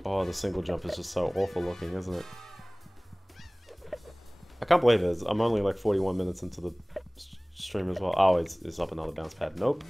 Oh, the single jump is just so awful looking, isn't it? I can't believe it. I'm only like 41 minutes into the stream as well. Oh, it's, it's up another bounce pad. Nope.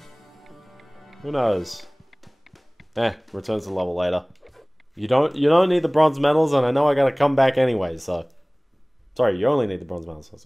Who knows? Eh, returns to level later. You don't you don't need the bronze medals, and I know I gotta come back anyway, so... Sorry, you only need the bronze medals.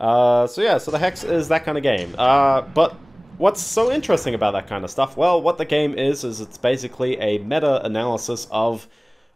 Uh, so yeah, so the Hex is that kind of game. Uh, but What's so interesting about that kind of stuff? Well, what the game is, is it's basically a meta-analysis of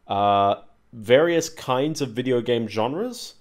uh, various kinds of video game genres,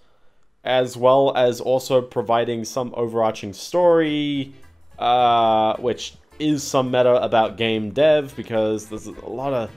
as well as also providing some overarching story, uh, which is some meta about game dev, because there's a lot of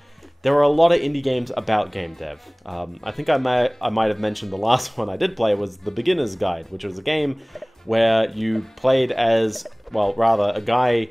there are a lot of indie games about game dev. Um, I think I might I might have mentioned the last one I did play was the Beginner's Guide, which was a game where you played as well, rather a guy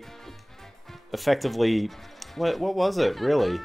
effectively what what was it really?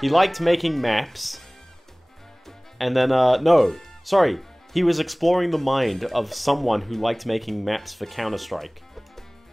He liked making maps, and then uh no, sorry, he was exploring the mind of someone who liked making maps for Counter Strike.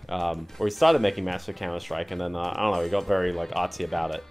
Um, or he started making maps for Counter Strike, and then uh, I don't know, he got very like artsy about it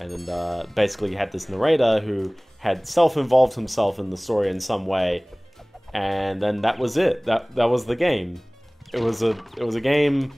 and uh, basically you had this narrator who had self-involved himself in the story in some way, and then that was it. That that was the game. It was a it was a game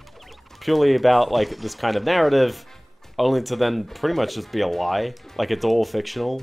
purely about like this kind of narrative, only to then pretty much just be a lie. Like it's all fictional,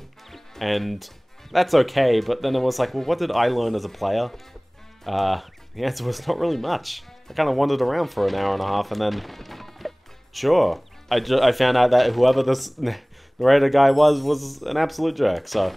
and that's okay. But then it was like, well, what did I learn as a player? Uh, the answer was not really much. I kind of wandered around for an hour and a half, and then sure, I, I found out that whoever this narrator guy was was an absolute jerk. So,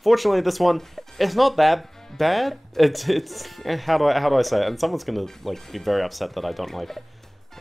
fortunately, this one it's not that bad. It's it's eh, how do I how do I say it? And someone's gonna like be very upset that I don't like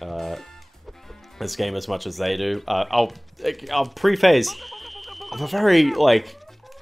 uh, this game as much as they do. Uh, I'll I'll preface. I'm a very like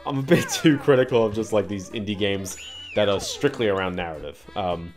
I'm a bit too critical of just like these indie games that are strictly around narrative. Um,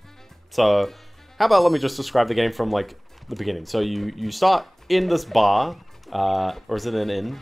so how about let me just describe the game from like the beginning. So you you start in this bar, uh, or is it an inn?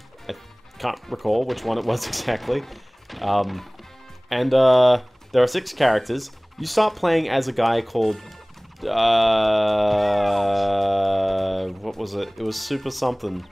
Can't recall which one it was exactly. Um, and uh, there are six characters. You start playing as a guy called... Uh, what was it? It was Super something.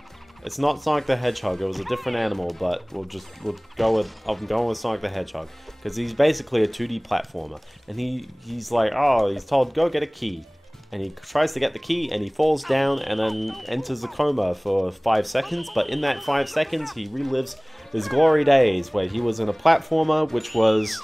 It's not Sonic the Hedgehog. It was a different animal, but we'll just we'll go with I'm going with Sonic the Hedgehog because he's basically a 2D platformer, and he he's like oh he's told go get a key, and he tries to get the key and he falls down and then enters a coma for five seconds. But in that five seconds he relives his glory days where he was in a platformer which was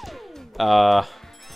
uh,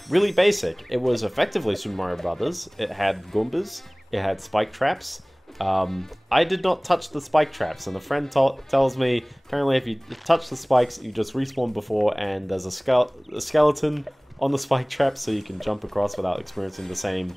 really basic. It was effectively Super Mario Brothers. It had Goombas. It had spike traps. Um, I did not touch the spike traps, and a friend tells me apparently if you touch the spikes, you just respawn before, and there's a, ske a skeleton on the spike trap, so you can jump across without experiencing the same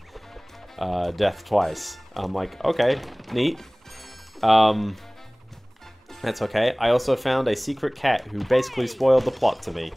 uh, death twice. I'm like, okay, neat. Um, that's okay. I also found a secret cat who basically spoiled the plot to me.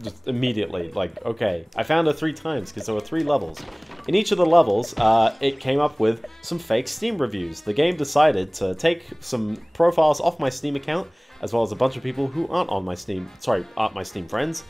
Just immediately, like, okay. I found her three times, because there were three levels. In each of the levels, uh, it came up with some fake Steam reviews. The game decided to take some profiles off my Steam account, as well as a bunch of people who aren't on my Steam, sorry, aren't my Steam friends,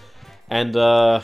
and, uh,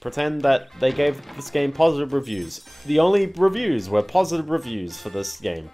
pretend that they gave this game positive reviews. The only reviews were positive reviews for this game.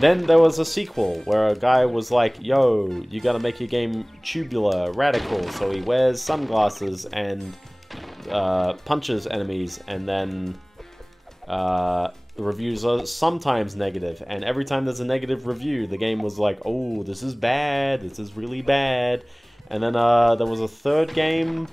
Then there was a sequel where a guy was like, yo, you gotta make your game tubular, radical, so he wears sunglasses and uh, punches enemies, and then uh, the reviews are sometimes negative, and every time there's a negative review, the game was like, oh, this is bad, this is really bad. And then uh, there was a third game,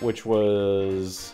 which was...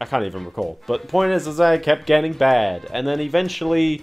I can't even recall. But the point is, is it kept getting bad. And then eventually...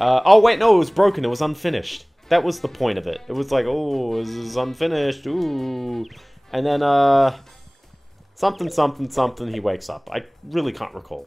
Uh, oh, wait, no, it was broken. It was unfinished. That was the point of it. It was like, oh, this is unfinished. Ooh. And then, uh... Something, something, something, he wakes up. I really can't recall.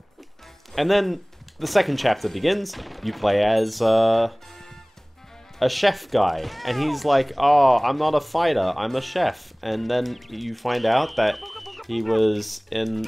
And then the second chapter begins. You play as, uh... A chef guy. And he's like, oh, I'm not a fighter, I'm a chef. And then you find out that he was in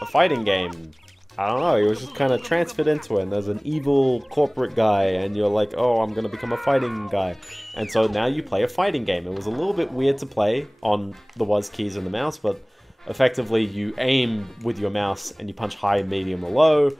a fighting game. I don't know, he was just kind of transferred into it, and there's an evil corporate guy, and you're like, oh, I'm gonna become a fighting guy. And so now you play a fighting game. It was a little bit weird to play on the WASD keys and the mouse, but effectively you aim with your mouse and you punch high, medium, or low,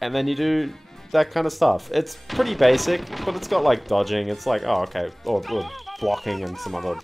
and then you do that kind of stuff. It's pretty basic, but it's got like dodging, it's like, oh, okay, or, or blocking and some other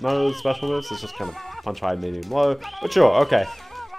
no special moves, it's just kind of punch high, medium, low, but sure, okay.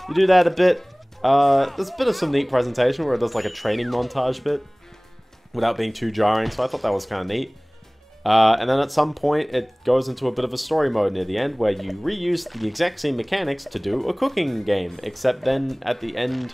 You do that a bit. Uh, there's a bit of some neat presentation where it does like a training montage bit without being too jarring, so I thought that was kind of neat. Uh, and then at some point, it goes into a bit of a story mode near the end where you reuse the exact same mechanics to do a cooking game, except then at the end,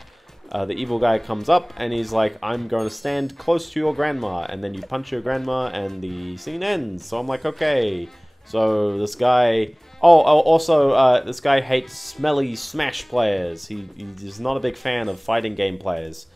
uh, the evil guy comes up and he's like, I'm going to stand close to your grandma, and then you punch your grandma and the scene ends. So I'm like, okay. So this guy Oh, oh also, uh, this guy hates smelly Smash players. He, he's not a big fan of fighting game players.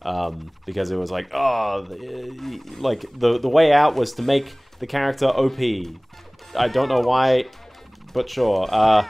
Um, because it was like, oh, like, the, the way out was to make the character OP. I don't know why, but sure. Uh,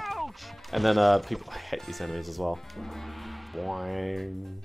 and then, uh, people, I hate these enemies as well. Boing.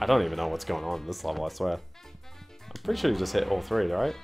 I don't even know what's going on in this level, I swear. I'm pretty sure you just hit all three, right?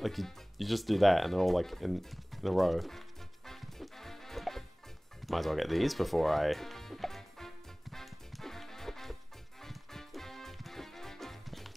Like, you, you just do that, and they're all, like, in, in a row. Might as well get these before I...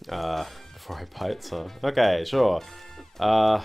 Uh, before I bite, so... Okay, sure. Uh...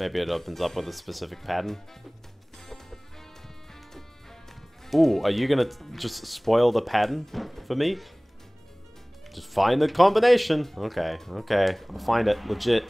Maybe it opens up with a specific pattern. Ooh, are you gonna just spoil the pattern for me? Just find the combination. Okay, okay. I'll find it. Legit.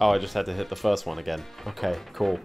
Oh, I just had to hit the first one again. Okay, cool.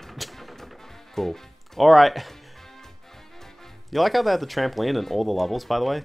cool. Alright. You like how they had the trampoline in all the levels, by the way?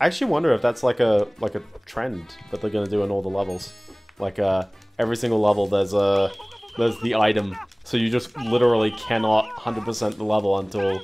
I actually wonder if that's like a like a trend that they're gonna do in all the levels. Like uh every single level there's a there's the item. So you just literally cannot 100% the level until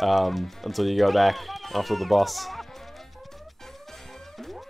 um, until you go back after the boss.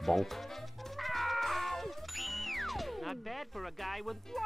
Bonk. Not bad for a guy with one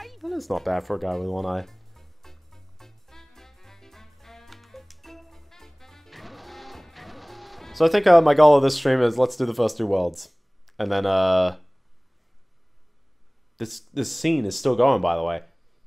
eye. That is not bad for a guy with one eye. So I think uh, my goal of this stream is let's do the first two worlds. And then, uh... This, this scene is still going, by the way.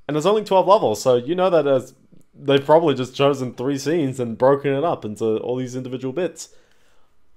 And there's only 12 levels, so you know that as they've probably just chosen three scenes and broken it up into all these individual bits.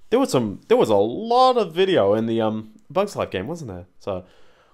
There was some, there was a lot of video in the um Bug's Life game, wasn't there? So,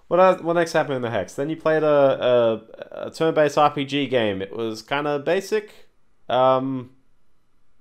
what what next happened in the Hex? Then you played a a, a turn-based RPG game. It was kind of basic. Um,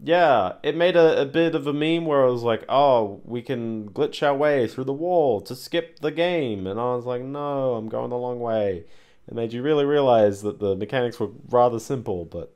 yeah, it made a, a bit of a meme where it was like, oh, we can glitch our way through the wall to skip the game, and I was like, no, I'm going the long way. It made you really realize that the mechanics were rather simple, but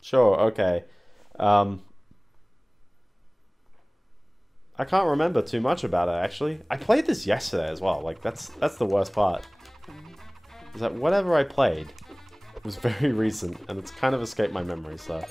sure, okay. Um, I can't remember too much about it actually. I played this yesterday as well. Like that's that's the worst part. Is that whatever I played was very recent and it's kind of escaped my memory. So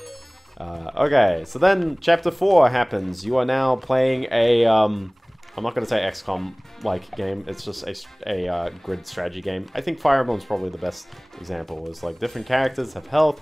uh, okay, so then chapter four happens. You are now playing a um, I'm not going to say XCOM-like game. It's just a, a uh, grid strategy game. I think Fire Emblem's probably the best example. It's like different characters have health,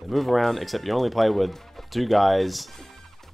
they move around, except you only play with two guys,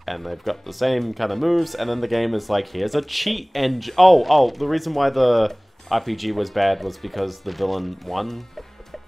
and they've got the same kind of moves, and then the game is like, here's a cheat engine. Oh, oh, the reason why the RPG was bad was because the villain won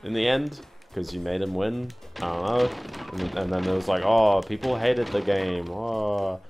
in the end, because you made him win. I don't know. And, and then it was like, oh, people hated the game. Oh.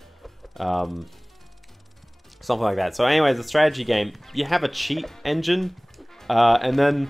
Um, Something like that. So anyways, the strategy game, you have a cheat engine, uh, and then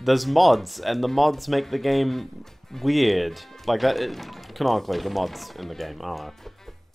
there's mods, and the mods make the game weird. Like that, it, canonically, the mods in the game, I.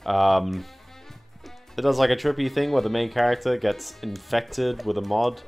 Um, it does like a trippy thing where the main character gets infected with a mod,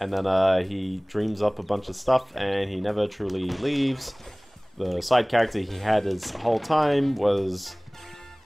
and then uh, he dreams up a bunch of stuff, and he never truly leaves. The side character he had his whole time was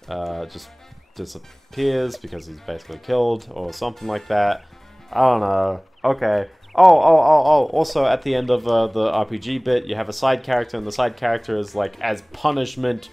uh, just disappears because he's basically killed or something like that. I don't know. Okay. Oh, oh, oh, oh. Also, at the end of uh, the RPG bit, you have a side character, and the side character is like, as punishment,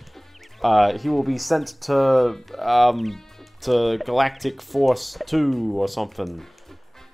uh, he will be sent to um, to Galactic Force 2 or something.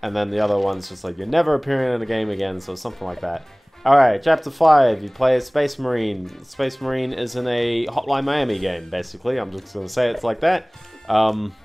And then the other one's just like, you're never appearing in a game again, so something like that. Alright, Chapter 5, you play a Space Marine. Space Marine is in a Hotline Miami game, basically. I'm just to say it's like that. Um,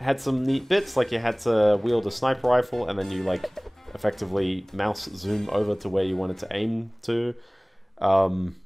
had some neat bits, like you had to wield a sniper rifle, and then you, like, effectively mouse zoom over to where you wanted to aim to. Um,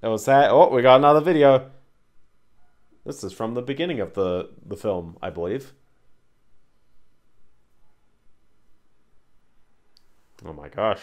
that was that. Oh, we got another video. This is from the beginning of the, the film, I believe. Oh my gosh.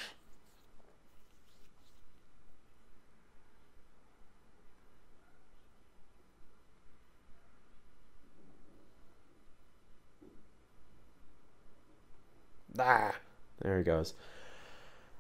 Ah, there he goes.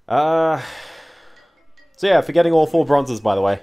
Uh, so yeah, forgetting all four bronzes, by the way.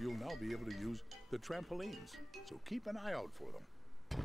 You'll now be able to use the trampolines, so keep an eye out for them.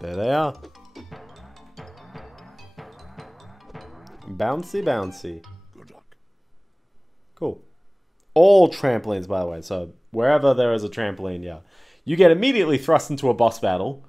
There they are. Bouncy, bouncy. Good luck. Cool. All trampolines, by the way. So wherever there is a trampoline, yeah. You get immediately thrust into a boss battle,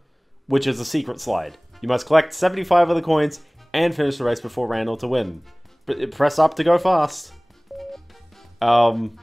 which is a secret slide. You must collect 75 of the coins and finish the race before Randall to win. P press up to go fast. Um,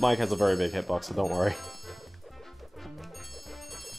Mike has a very big hitbox, so don't worry.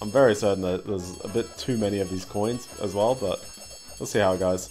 I'm very certain that there's a bit too many of these coins as well, but we'll see how it goes.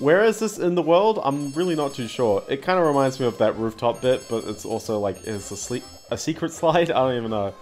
Where is this in the world? I'm really not too sure. It kind of reminds me of that rooftop bit, but it's also like, it's a, a secret slide? I don't even know.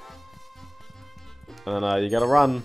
And uh, you gotta run.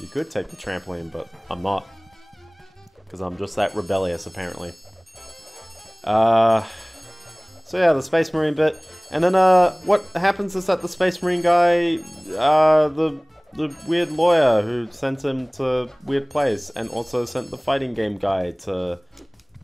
You could take the trampoline, but I'm not. Because I'm just that rebellious, apparently. Uh, so yeah, the Space Marine bit. And then uh, what happens is that the Space Marine guy, uh, the the weird lawyer who sent him to weird place, and also sent the fighting game guy to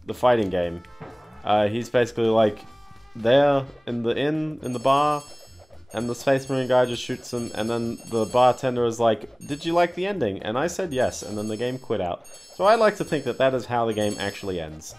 the fighting game. Uh, he's basically like there in the inn in the bar, and the Space Marine guy just shoots him, and then the bartender is like, "Did you like the ending?" And I said yes, and then the game quit out. So I like to think that that is how the game actually ends.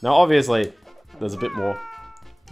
Now, obviously, there's a bit more.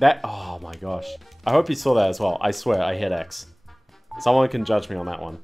That, oh my gosh. I hope you saw that as well. I swear, I hit X. Someone can judge me on that one.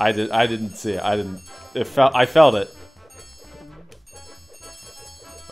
I did. I didn't see it. I didn't. It felt. I felt it.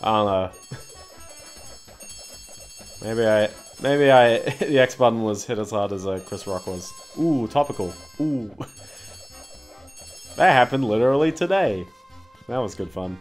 I don't know. maybe I. Maybe I. the X button was hit as hard as uh, Chris Rock was. Ooh, topical. Ooh. that happened literally today. That was good fun.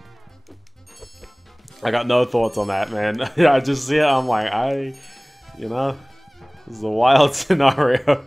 I got no thoughts on that, man. I just see it, I'm like, I, you know, this is a wild scenario.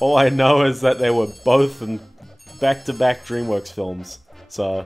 All I know is that they were both in back-to-back -back DreamWorks films. So,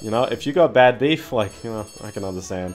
you know, if you got bad beef, like, you know, I can understand.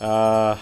Uh...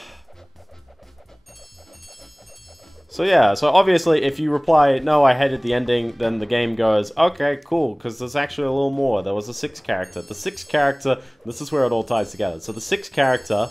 So yeah, so obviously if you reply, no, I hated the ending, then the game goes, okay, cool, because there's actually a little more. There was a sixth character. The sixth character, this is where it all ties together. So the sixth character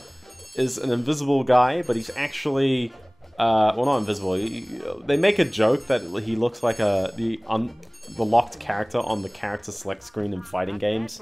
is an invisible guy, but he's actually, uh, well, not invisible. He, they make a joke that he looks like a the un, the locked character on the character select screen in fighting games.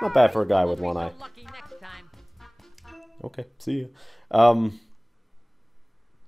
Not bad for a guy with one eye. Okay, see you. Um,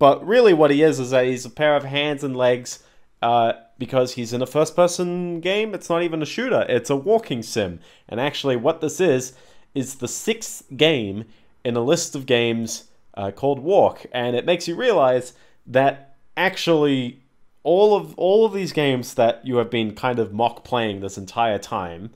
but really what he is is that he's a pair of hands and legs uh, because he's in a first-person game. It's not even a shooter. It's a walking sim. And actually what this is, is the sixth game in a list of games uh, called Walk. And it makes you realize that actually all of all of these games that you have been kind of mock playing this entire time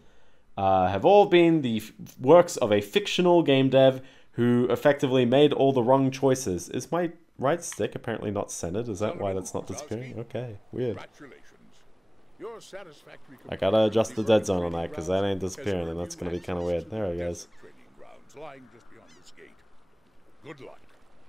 uh, have all been the works of a fictional game dev who effectively made all the wrong choices. Is my right stick apparently not centered? Is that why that's not disappearing? Okay, weird. I gotta adjust the dead zone on that because that ain't disappearing and that's gonna be kind of weird. There it goes. Grounds lying just beyond this gate. Good luck.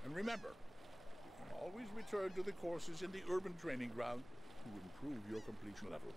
And remember, you can always return to the courses in the urban training ground to improve your completion level.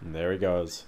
And there he goes.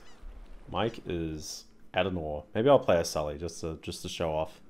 Mike is at an oar. Maybe I'll play a Sully just to just to show off.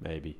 Maybe.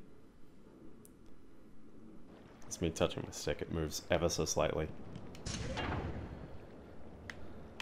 It's me touching my stick. It moves ever so slightly.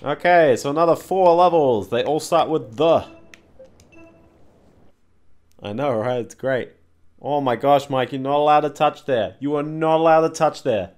Okay, so another four levels. They all start with the. I know, right? It's great. Oh my gosh, Mike, you're not allowed to touch there. You are not allowed to touch there.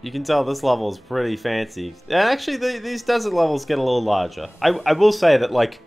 You can tell this level is pretty fancy. And actually, the, these desert levels get a little larger. I, I will say that, like,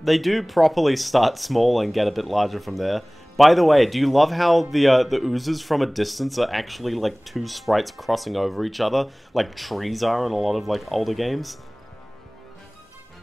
they do properly start small and get a bit larger from there. By the way, do you love how the uh, the oozes from a distance are actually like two sprites crossing over each other, like trees are in a lot of like older games?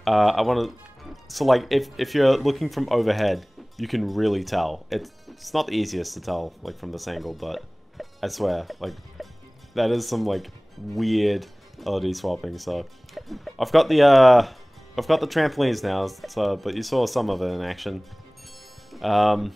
Uh, I want to, so like if if you're looking from overhead, you can really tell. It's it's not the easiest to tell like from this angle, but I swear, like that is some like weird LED swapping. So I've got the uh, I've got the trampolines now. So but you saw some of it in action. Um,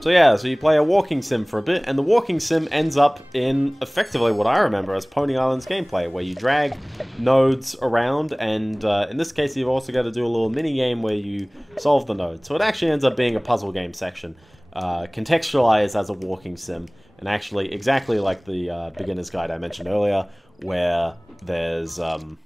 so yeah, so you play a walking sim for a bit, and the walking sim ends up in effectively what I remember as Pony Island's gameplay, where you drag nodes around, and uh, in this case you've also got to do a little mini game where you solve the nodes. So it actually ends up being a puzzle game section, uh, contextualized as a walking sim, and actually exactly like the uh, beginner's guide I mentioned earlier, where there's um,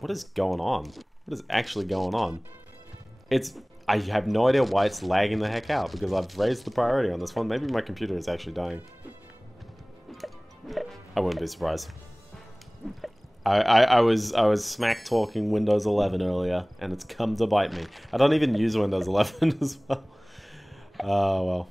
what is going on? What is actually going on? It's I have no idea why it's lagging the heck out because I've raised the priority on this one. Maybe my computer is actually dying. I wouldn't be surprised. I, I, I was I was smack talking Windows 11 earlier, and it's come to bite me. I don't even use Windows 11 as well. Oh well.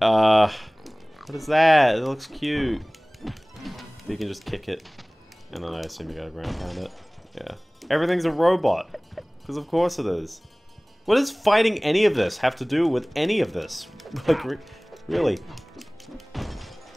Uh, what is that? It looks cute. You can just kick it, and then I assume you gotta ground pound it. Yeah. Everything's a robot, because of course it is. What does fighting any of this have to do with any of this? like, re really?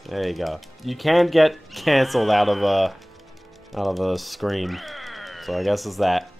There you go. You can get cancelled out of a out of a scream. So I guess it's that.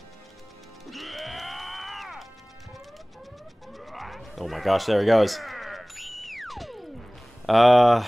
Oh my gosh, there he goes. Uh,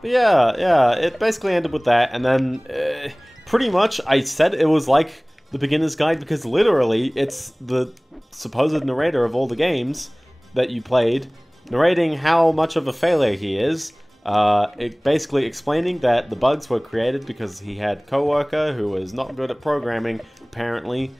but yeah, yeah, it basically ended with that, and then uh, pretty much I said it was like the beginner's guide because literally it's the supposed narrator of all the games that you played narrating how much of a failure he is uh, it basically explaining that the bugs were created because he had coworker who was not good at programming apparently.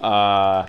Uh,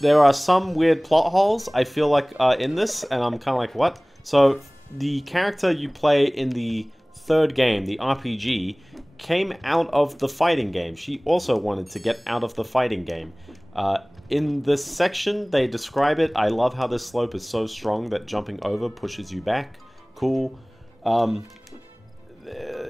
there are some weird plot holes I feel like uh, in this and I'm kind of like what? So the character you play in the third game the RPG came out of the fighting game. She also wanted to get out of the fighting game. Uh, in this section, they describe it. I love how this slope is so strong that jumping over pushes you back. Cool. Um,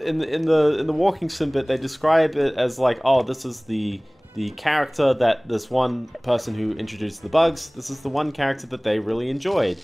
in the in the in the walking sim bit, they describe it as like, oh, this is the the character that this one person who introduced the bugs. This is the one character that they really enjoyed,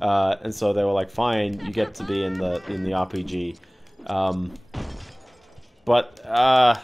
uh, and so they were like, fine, you get to be in the in the RPG. Um, but uh,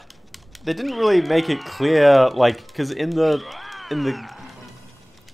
they didn't really make it clear, like, because in the in the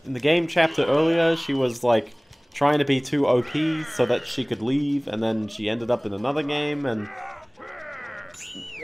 in the game chapter earlier, she was like trying to be too OP so that she could leave, and then she ended up in another game, and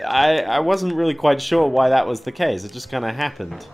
I I wasn't really quite sure why that was the case. It just kind of happened.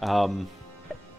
Um,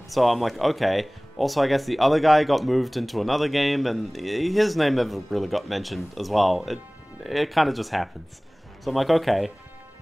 so I'm like, okay. Also, I guess the other guy got moved into another game, and his name never really got mentioned as well. It it kind of just happens. So I'm like, okay.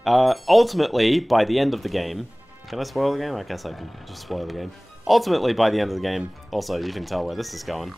Uh, ultimately, by the end of the game... Can I spoil the game? I guess I can just spoil the game. Ultimately, by the end of the game, also, you can tell where this is going.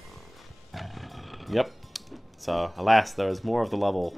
Yep. So, alas, there is more of the level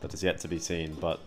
that is yet to be seen, but...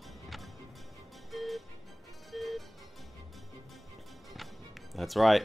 That's right.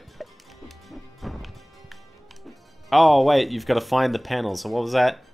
Oh, wait, you've got to find the panels. So what was that?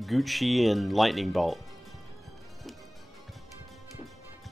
Gucci and Lightning Bolt.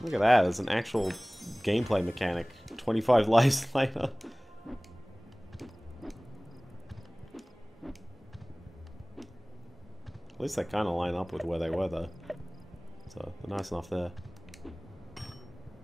Look at that, there's an actual gameplay mechanic. 25 lives later. At least they kind of line up with where they were though. So they're nice enough there.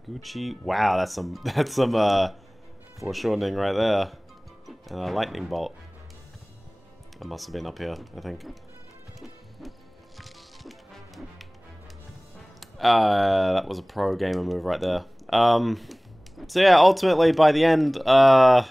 Gucci. Wow, that's some that's some uh foreshortening right there. And a lightning bolt. That must have been up here, I think. Uh, that was a pro gamer move right there. Um, so yeah, ultimately by the end, uh,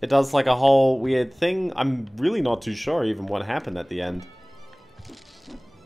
it does like a whole weird thing. I'm really not too sure even what happened at the end.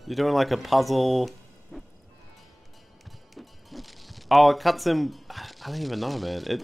You're doing like a puzzle. Oh, it cuts him. I don't even know, man. It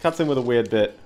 cuts in with a weird bit.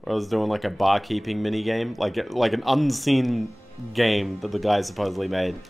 Where I was doing like a barkeeping mini game, like like an unseen game that the guy supposedly made,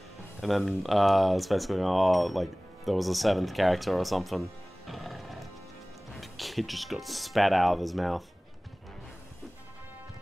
and then uh, it's basically oh like there was a seventh character or something. The kid just got spat out of his mouth.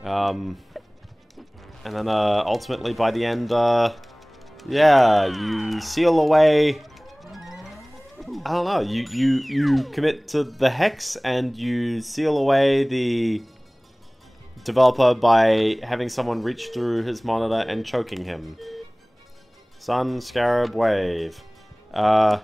Um, and then uh, ultimately by the end, uh, yeah, you seal away I don't know. You you you commit to the hex and you seal away the developer by having someone reach through his monitor and choking him. Sun Scarab Wave. Uh,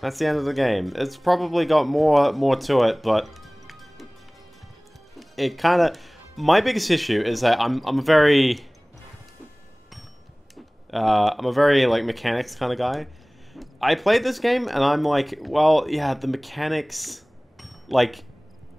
that's the end of the game. It's probably got more more to it, but it kind of. My biggest issue is that I'm I'm a very uh, I'm a very like mechanics kind of guy. I played this game and I'm like, well, yeah, the mechanics, like,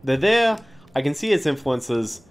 they're there. I can see its influences,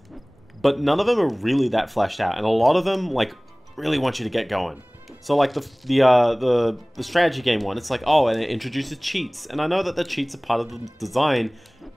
but none of them are really that fleshed out, and a lot of them like really want you to get going. So like the the uh, the the strategy game one, it's like oh, and it introduces cheats, and I know that the cheats are part of the design,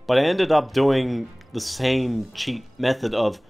but I ended up doing the same cheat method of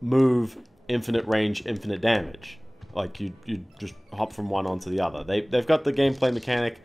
move, infinite range, infinite damage. Like you you just hop from one onto the other. They they've got the gameplay mechanic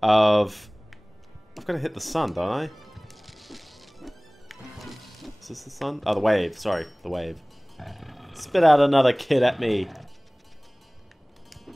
of I've got to hit the sun, don't I? Is this the sun? Oh, the wave. Sorry, the wave. Spit out another kid at me.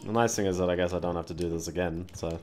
The nice thing is that I guess I don't have to do this again, so.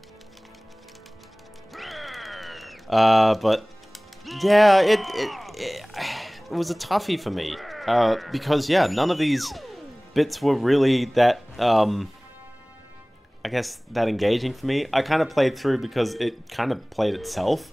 Uh, but yeah, it it, it, it was a toughie for me. Uh, because yeah, none of these bits were really that, um, I guess, that engaging for me. I kind of played through because it kind of played itself.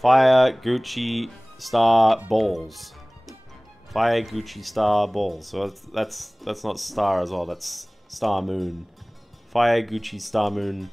Fire, Gucci, Star, Balls. Fire, Gucci, Star, Balls. So that's, that's, that's not Star as well, that's Star Moon. Fire, Gucci, Star Moon,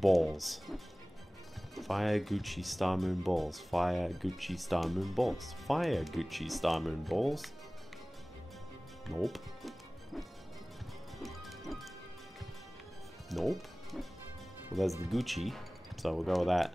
Balls. Fire, Gucci, Star Moon, Balls. Fire, Gucci, Star Moon, Balls. Fire, Gucci, Star Moon, Balls. Nope. Nope. Well, there's the Gucci, so we'll go with that.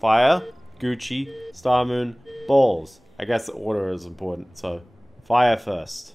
Fire, Gucci, Star Moon, Balls. I guess the order is important, so fire first.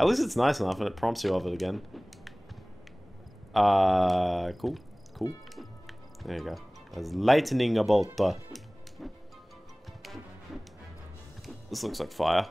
At least it's nice enough and it prompts you of it again. Uh, cool, cool. There you go. There's lightning about. Uh, this looks like fire.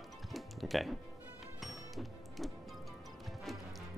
Okay.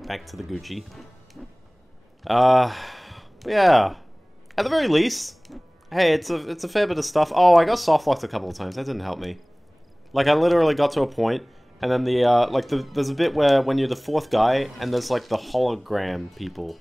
Back to the Gucci. Uh, yeah. At the very least, hey, it's a it's a fair bit of stuff. Oh, I got soft locked a couple of times. That didn't help me. Like I literally got to a point, and then the uh, like the, there's a bit where when you're the fourth guy, and there's like the hologram people,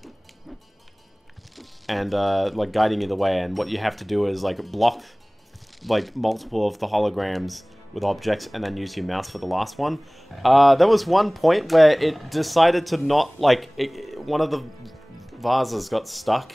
and uh, like guiding you the way, and what you have to do is like block like multiple of the holograms with objects and then use your mouse for the last one. Uh, there was one point where it decided to not, like, it, one of the vases got stuck.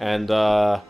And, uh,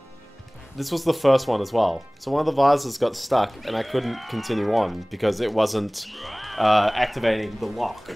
this was the first one as well. So one of the vases got stuck and I couldn't continue on because it wasn't, uh, activating the lock.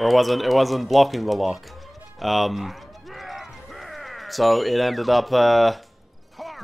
Or it wasn't, it wasn't blocking the lock. Um, so it ended up, uh,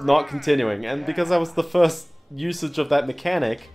not continuing. And because that was the first usage of that mechanic,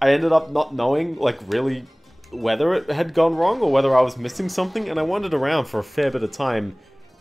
I ended up not knowing, like, really whether it had gone wrong or whether I was missing something, and I wandered around for a fair bit of time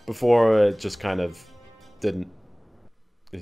before it just kind of didn't,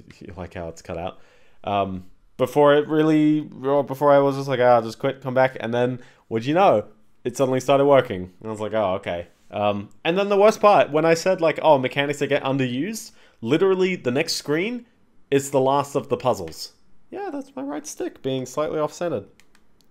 like how it's cut out, um, before it really, before I was just like, ah, I'll just quit, come back, and then, what'd you know? It suddenly started working, and I was like, oh, okay. Um, and then the worst part, when I said like, oh, mechanics that get underused, literally the next screen is the last of the puzzles. Yeah, that's my right stick being slightly off-centered.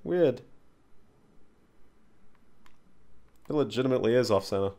Weird. It legitimately is off-center.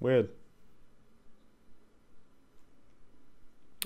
Weird.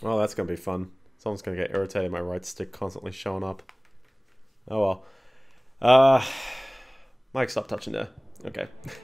Oh, that's gonna be fun. Someone's gonna get irritated my right stick constantly showing up. Oh well. Uh, Mike, stop touching there. Okay.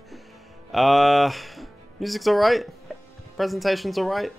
Uh, music's alright. Presentation's alright.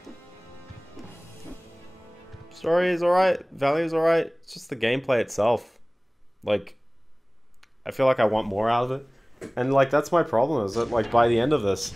Story is alright. Value is alright. It's just the gameplay itself. Like, I feel like I want more out of it. And, like, that's my problem, is that, like, by the end of this...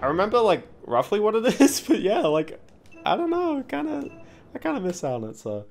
I remember, like, roughly what it is, but yeah, like, I don't know, kind of... I kind of miss out on it, so...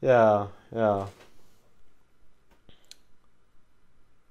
Yeah, yeah.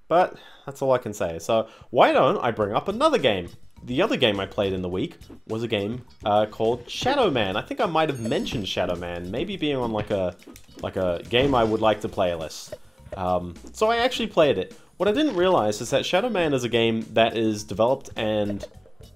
But that's all I can say. So why don't I bring up another game? The other game I played in the week was a game uh, called Shadow Man. I think I might have mentioned Shadow Man, maybe being on like a like a game I would like to play list. Um, so I actually played it. What I didn't realize is that Shadow Man is a game that is developed and,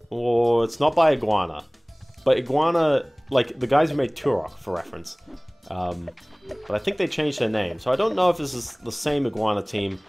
or it's not by Iguana, but Iguana, like the guys who made Turok, for reference. Um, but I think they changed their name, so I don't know if this is the same Iguana team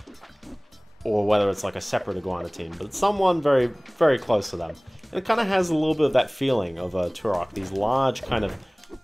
or whether it's like a separate Iguana team, but it's someone very, very close to them. And it kind of has a little bit of that feeling of a Turok, these large, kind of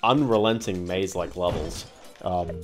unrelenting maze-like levels. Um,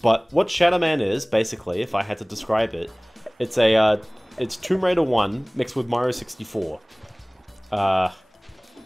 but what Shadow Man is, basically, if I had to describe it, it's a, uh, it's Tomb Raider 1 mixed with Mario 64. Uh,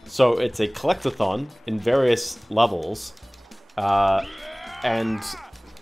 so it's a collectathon in various levels, uh, and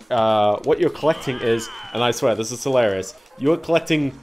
uh, what you're collecting is, and I swear, this is hilarious, you're collecting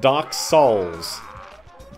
Dark Souls.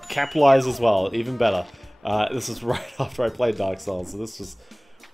Capitalize as well, even better. Uh, this is right after I played Dark Souls, so this was,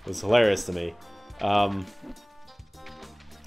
was hilarious to me. Um,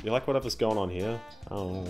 you like whatever's going on here? Know.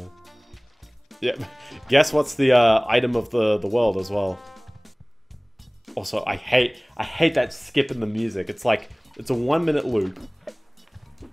Yeah, guess what's the uh, item of the, the world as well. Also, I hate I hate that skip in the music. It's like it's a one minute loop,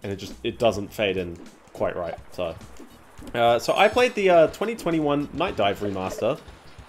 and it just it doesn't fade in quite right. So uh, so I played the uh, 2021 Nightdive remaster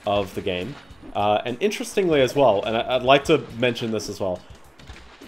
of the game. Uh, and interestingly as well, and I would like to mention this as well,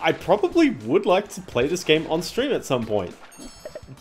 I probably would like to play this game on stream at some point.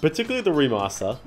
Particularly the remaster.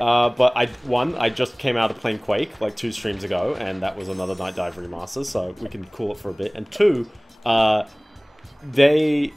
Uh, but I one, I just came out of playing Quake like two streams ago, and that was another Nightdive remaster, so we can cool it for a bit. And two, uh, they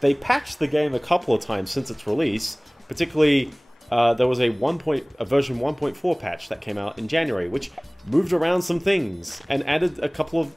they patched the game a couple of times since its release, particularly uh, there was a one point a version 1.4 patch that came out in January, which moved around some things and added a couple of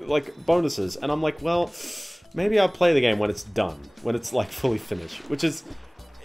like bonuses. And I'm like, well, maybe I'll play the game when it's done, when it's like fully finished, which is.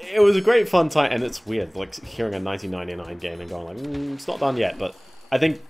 It was a great fun time, and it's weird, like, hearing a 1999 game and going like, mm, it's not done yet, but I think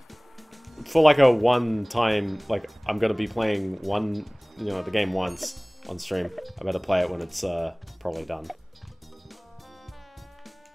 for like a one time, like, I'm gonna be playing one, you know, the game once on stream. I better play it when it's uh, probably done.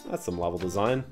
That's some level design.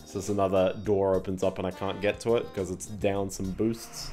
This is another door opens up and I can't get to it because it's down some boosts.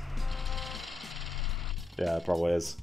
Yeah, it probably is.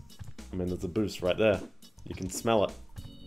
I mean, there's a boost right there. You can smell it.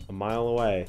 A mile away.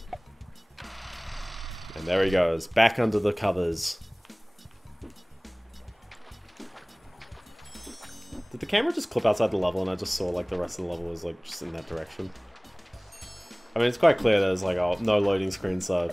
And there he goes, back under the covers. Did the camera just clip outside the level and I just saw like the rest of the level was like just in that direction? I mean, it's quite clear there's like oh, no loading screen, so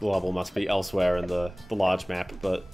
the level must be elsewhere in the, the large map, but...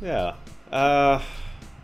Yeah. Uh,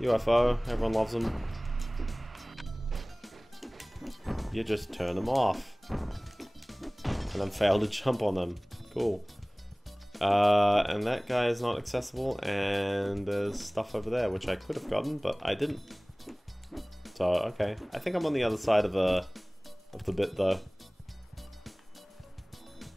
UFO, everyone loves them. You just turn them off. And then fail to jump on them. Cool. Uh, and that guy is not accessible, and there's stuff over there, which I could have gotten, but I didn't. So, okay. I think I'm on the other side of a of the bit, though.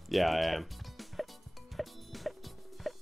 Yeah, I am.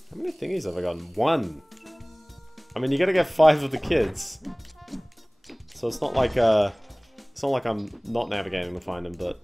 How many thingies have I gotten? One! I mean, you gotta get five of the kids. So it's not like, uh... It's not like I'm not navigating to find them, but...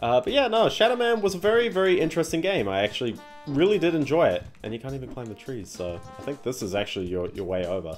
Uh, but yeah, no, Shadow Man was a very, very interesting game. I actually really did enjoy it. And you can't even climb the trees, so I think this is actually your, your way over.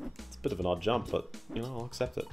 It's a bit of an odd jump, but, you know, I'll accept it.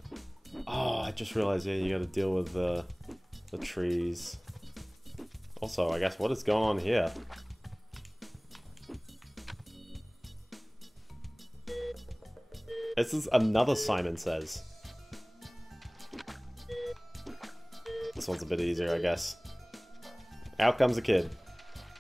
Oh, I just realized, yeah, you gotta deal with the, the trees. Also, I guess, what is going on here? This is another Simon Says. This one's a bit easier, I guess. Out comes a kid.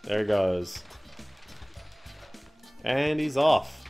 There he goes. And he's off.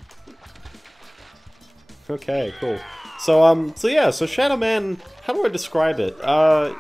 Okay, cool. So, um, so yeah, so Shadow Man, how do I describe it? Uh,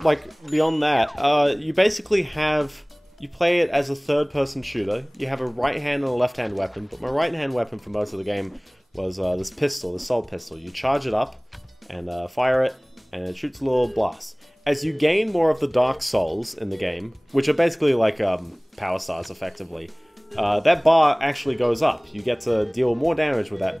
like, beyond that, uh, you basically have, you play it as a third-person shooter. You have a right hand and a left hand weapon, but my right hand weapon for most of the game was uh, this pistol, the Soul Pistol. You charge it up and uh, fire it, and it shoots a little blast. As you gain more of the Dark Souls in the game, which are basically like um, Power Stars effectively, uh, that bar actually goes up. You get to deal more damage with that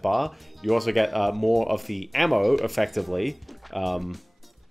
bar. You also get uh, more of the ammo, effectively. Um,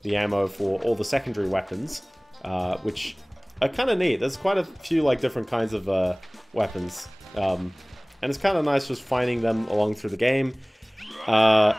the ammo for all the secondary weapons, uh, which are kind of neat. There's quite a few like different kinds of uh, weapons. Um, and it's kind of nice just finding them along through the game. Uh,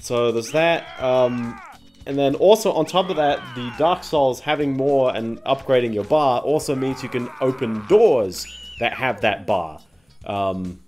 so there's that. Um, and then also on top of that, the Dark Souls having more and upgrading your bar also means you can open doors that have that bar. Um,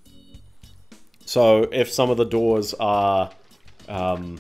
so if some of the doors are, um,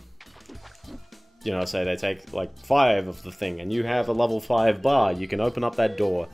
you know, say they take like five of the thing and you have a level five bar, you can open up that door.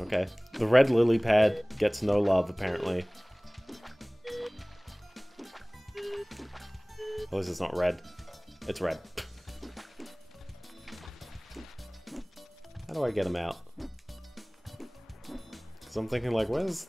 Okay. The red lily pad gets no love, apparently. At least it's not red. It's red. How do I get him out? Because I'm thinking like, where's...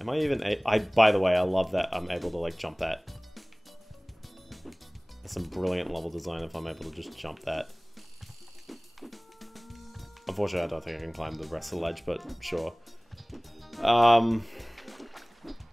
Am I even... I, by the way, I love that I'm able to like jump that. That's some brilliant level design if I'm able to just jump that. Unfortunately, I don't think I can climb the rest of the ledge, but sure. Um,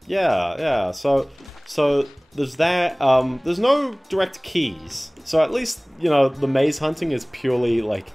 yeah, yeah. So, so there's that. Um, there's no direct keys. So at least you know the maze hunting is purely like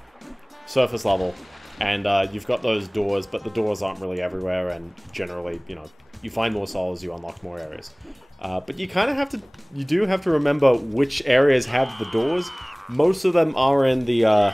surface level, and uh, you've got those doors, but the doors aren't really everywhere. And generally, you know, you find more souls, you unlock more areas. Uh, but you kind of have to, you do have to remember which areas have the doors. Most of them are in the uh,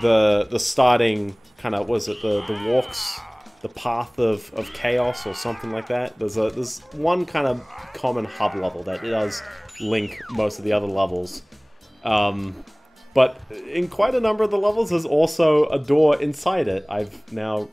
the the starting kind of was it the the walks the path of, of chaos or something like that. There's a there's one kind of common hub level that does link most of the other levels. Um, but in quite a number of the levels, there's also a door inside it. I've now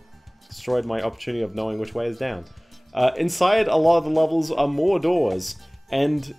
destroyed my opportunity of knowing which way is down. Uh, inside a lot of the levels are more doors, and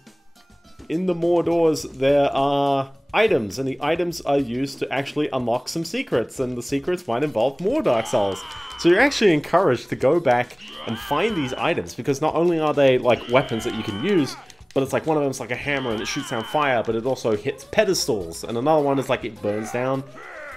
in the more doors there are items, and the items are used to actually unlock some secrets, and the secrets might involve more Dark Souls. So you're actually encouraged to go back and find these items, because not only are they like weapons that you can use, but it's like one of them's like a hammer and it shoots down fire, but it also hits pedestals, and another one is like it burns down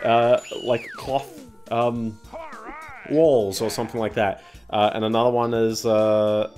uh, like cloth um, walls or something like that. Uh, and another one is uh,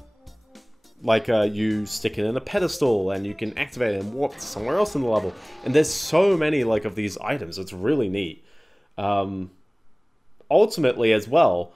like uh, you stick it in a pedestal and you can activate it and warp to somewhere else in the level. And there's so many like of these items. It's really neat. Um, ultimately, as well,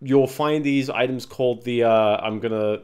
you'll find these items called the. Uh, I'm gonna.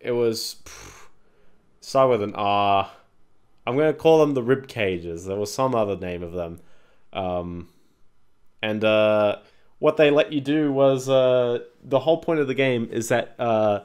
It was pff, start with an R. I'm gonna call them the rib cages. There was some other name of them. Um, and uh, what they let you do was uh, the whole point of the game is that uh,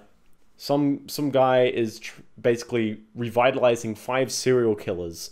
some some guy is basically revitalizing five serial killers,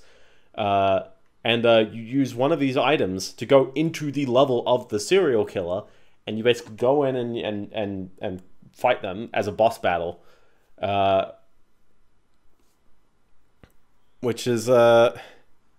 uh, and uh, you use one of these items to go into the level of the serial killer, and you basically go in and and and, and fight them as a boss battle, uh, which is uh.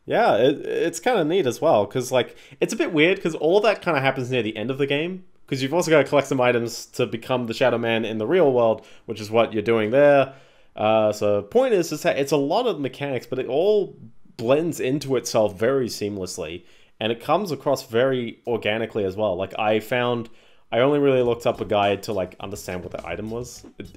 Yeah, it, it's kind of neat as well because like it's a bit weird because all that kind of happens near the end of the game because you've also got to collect some items to become the Shadow Man in the real world, which is what you're doing there. Uh, so point is, is that it's a lot of mechanics, but it all blends into itself very seamlessly, and it comes across very organically as well. Like I found, I only really looked up a guide to like understand what the item was. It,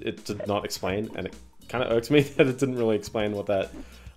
it did not explain, and it kind of irked me that it didn't really explain what that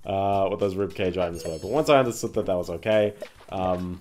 uh, what those ribcage items were. But once I understood that that was okay, um,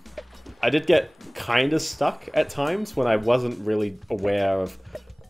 I did get kind of stuck at times when I wasn't really aware of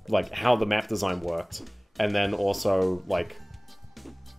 like how the map design worked, and then also like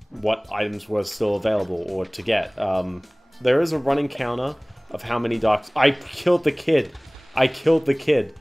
what items were still available or to get. Um, there is a running counter of how many dark... I killed the kid! I killed the kid!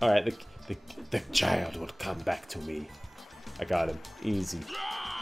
Alright, the, the, the child will come back to me. I got him. Easy.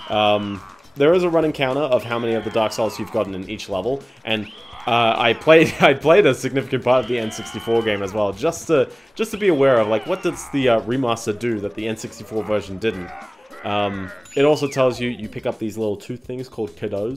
Um, there is a running counter of how many of the Dark Souls you've gotten in each level, and uh, I played I played a significant part of the N64 game as well, just to just to be aware of like what does the uh, remaster do that the N64 version didn't. Um, it also tells you you pick up these little tooth things called cadeaux,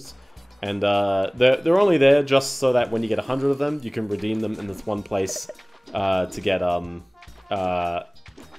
and uh, they're they're only there just so that when you get hundred of them, you can redeem them in this one place uh, to get um uh,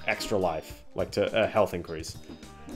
extra life, like to a health increase.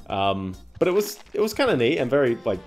Um, but it was it was kind of neat and very like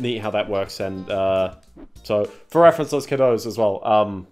neat how that works. And uh, so for reference, those cadeaux as well. Um,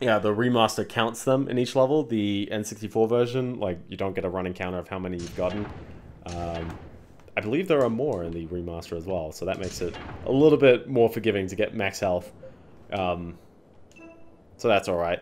yeah, the remaster counts them in each level. The N64 version, like you don't get a running counter of how many you've gotten. Um, I believe there are more in the remaster as well, so that makes it a little bit more forgiving to get max health. Um, so that's all right.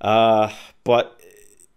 Uh, but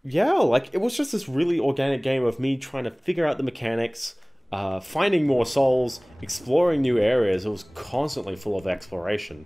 yeah, like it was just this really organic game of me trying to figure out the mechanics, uh, finding more souls, exploring new areas. It was constantly full of exploration.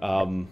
Um,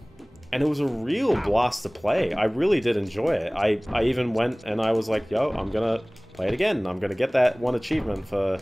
and it was a real blast to play. I really did enjoy it. I, I even went and I was like, yo, I'm gonna play it again. I'm gonna get that one achievement for,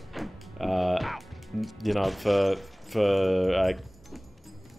uh, you know, for, for, uh,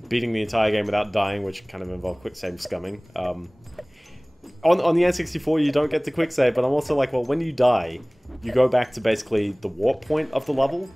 beating the entire game without dying, which kind of involved quick save scumming. Um, on, on the N64, you don't get to quick save, but I'm also like, well, when you die, you go back to basically the warp point of the level,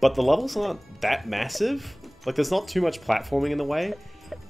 but the levels aren't that massive. Like, there's not too much platforming in the way.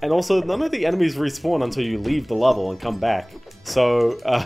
And also, none of the enemies respawn until you leave the level and come back. So, uh,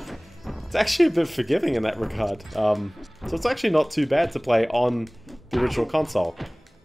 it's actually a bit forgiving in that regard. Um, so it's actually not too bad to play on the original console.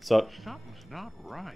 So,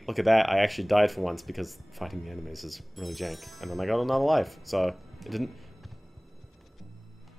look at that, I actually died for once because fighting the enemies is really jank. And then I got another life, so it didn't...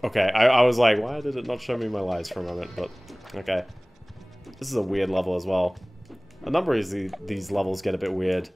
Okay, I, I was like, why did it not show me my lives for a moment? But, okay. This is a weird level as well. A number of these, these levels get a bit weird.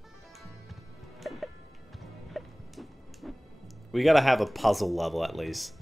We gotta have a puzzle level at least.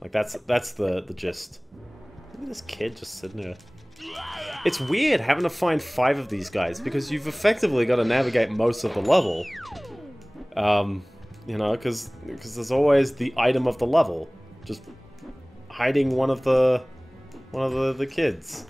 Like that's that's the the gist. Look at this kid just sitting there. It's weird having to find five of these guys because you've effectively got to navigate most of the level. Um, you know, because because there's always the item of the level, just hiding one of the one of the the kids.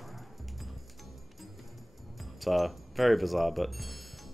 So very bizarre, but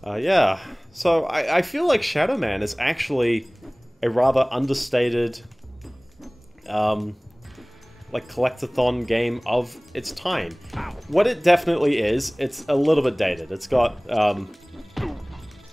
uh, yeah. So I I feel like Shadow Man is actually a rather understated um, like collectathon game of its time. What it definitely is, it's a little bit dated. It's got um,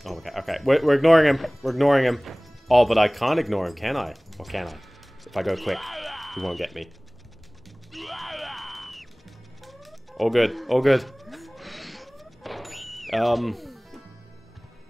oh okay okay we're, we're ignoring him. We're ignoring him. Oh, but I can't ignore him, can I? Or can I? If I go quick, he won't get me. All good. All good. Um,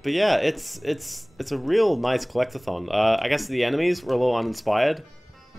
but yeah, it's it's it's a real nice collectathon. Uh, I guess the enemies were a little uninspired.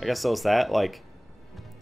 I guess there was that. Like,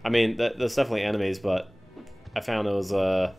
I mean, th there's definitely enemies, but I found it was uh.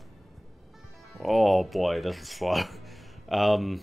Oh boy, this is slow. um,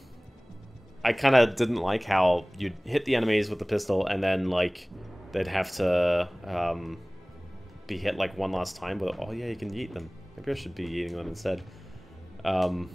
I kind of didn't like how you'd hit the enemies with the pistol and then like they'd have to um, be hit like one last time. But oh yeah, you can eat them. Maybe I should be eating them instead. Um,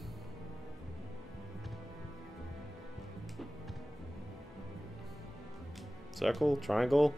circle, triangle,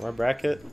or bracket.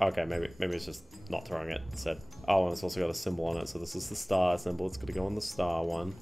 Okay, maybe maybe it's just not throwing it instead. Oh, and it's also got a symbol on it, so this is the star symbol. It's gonna go on the star one.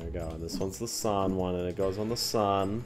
There we go. And this one's the sun one, and it goes on the sun.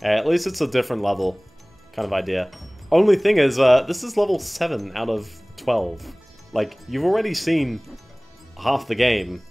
Hey, at least it's a different level kind of idea. Only thing is, uh, this is level 7 out of 12. Like, you've already seen half the game.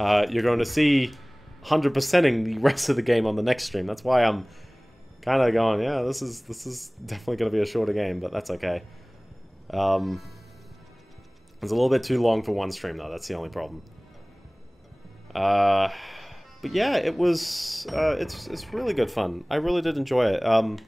Uh, you're going to see 100%ing the rest of the game on the next stream. That's why I'm kind of going, yeah, this is this is definitely going to be a shorter game, but that's okay. Um, it's a little bit too long for one stream, though. That's the only problem. Uh, but yeah, it was, uh, it's, it's really good fun. I really did enjoy it. Um,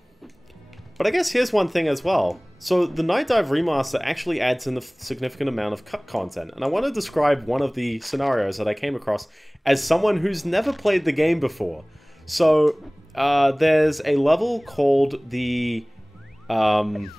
but I guess here's one thing as well. So the Nightdive Remaster actually adds in a significant amount of cut content, and I want to describe one of the scenarios that I came across as someone who's never played the game before. So uh, there's a level called the um,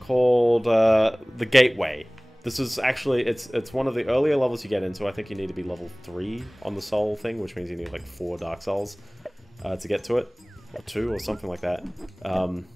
called uh, the Gateway. This is actually it's it's one of the earlier levels you get into. I think you need to be level three on the soul thing, which means you need like four Dark Souls uh, to get to it, or two, or something like that. Um,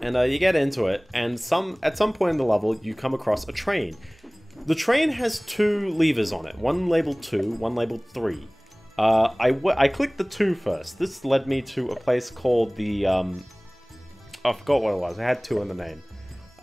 and uh, you get into it, and some at some point in the level you come across a train. The train has two levers on it, one labeled two, one labeled three. Uh, I, I clicked the two first. This led me to a place called the, um, I forgot what it was. I had two in the name.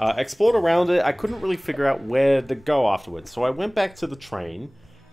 Uh, explored around it. I couldn't really figure out where to go afterwards. So I went back to the train,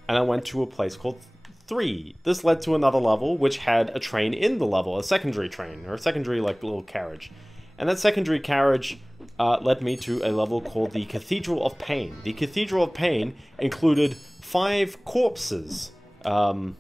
and I went to a place called 3. This led to another level, which had a train in the level, a secondary train, or a secondary, like, little carriage. And that secondary carriage uh, led me to a level called the Cathedral of Pain. The Cathedral of Pain included five corpses, um,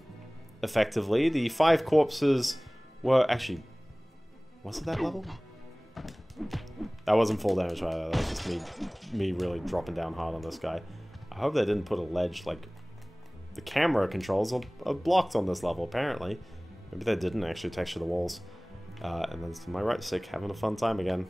effectively. The five corpses were actually... Was it that level? That wasn't full damage either. That was just me, me really dropping down hard on this guy. I hope they didn't put a ledge, like... The camera controls are, are blocked on this level, apparently. Maybe they didn't actually texture the walls. Uh, and then to my right stick, having a fun time again.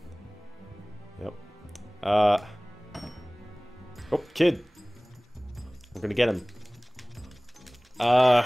Yep. Uh... Oh, kid! I'm gonna get him. Uh...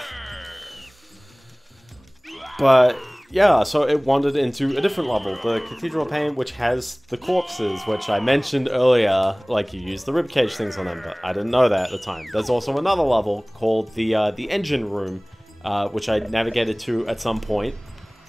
But yeah, so it wandered into a different level, the Cathedral Pain, which has the corpses, which I mentioned earlier, like you use the ribcage things on them, but I didn't know that at the time. There's also another level called the uh, the engine room, uh, which I navigated to at some point.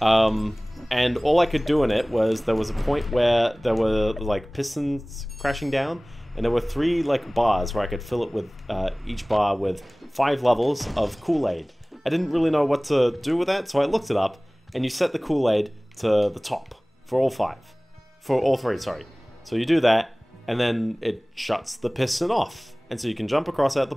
Um, and all I could do in it was there was a point where there were like pistons crashing down, and there were three like bars where I could fill it with uh, each bar with five levels of Kool-Aid. I didn't really know what to do with that, so I looked it up, and you set the Kool-Aid to the top for all five. For all three, sorry. So you do that, and then it shuts the piston off. And so you can jump across at the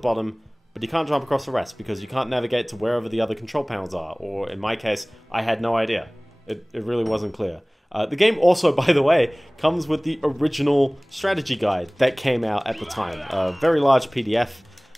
bottom, but you can't jump across the rest because you can't navigate to wherever the other control panels are. Or in my case, I had no idea. It, it really wasn't clear. Uh, the game also, by the way, comes with the original strategy guide that came out at the time. A very large PDF,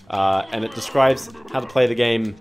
uh, and it describes how to play the game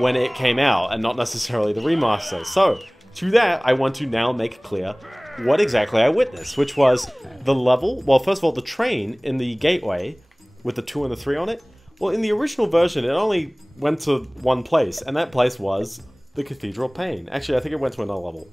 when it came out and not necessarily the remaster. So, to that, I want to now make clear what exactly I witnessed, which was the level, well, first of all, the train in the gateway with the 2 and the 3 on it. Well, in the original version, it only went to one place, and that place was the Cathedral Pain. Actually, I think it went to another level,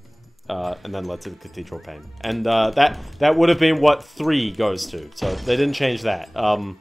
uh, and then led to the Cathedral Pain. And uh, that that would have been what 3 goes to, so they didn't change that. Um,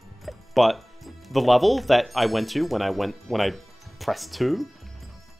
but the level that I went to when I went when I press 2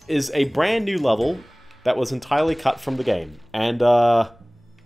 is a brand new level that was entirely cut from the game and uh,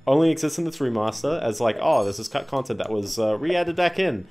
only exists in the 3 master as like, oh, this is cut content that was uh, re-added back in.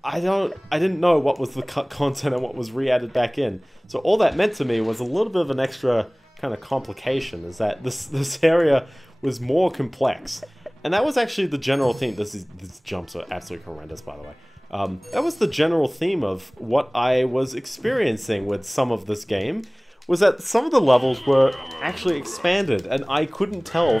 I don't, I didn't know what was the cut content and what was re-added back in. So all that meant to me was a little bit of an extra kind of complication, is that this this area was more complex. And that was actually the general theme. This is these jumps are absolutely horrendous, by the way. Um, that was the general theme of what I was experiencing with some of this game, was that some of the levels were actually expanded, and I couldn't tell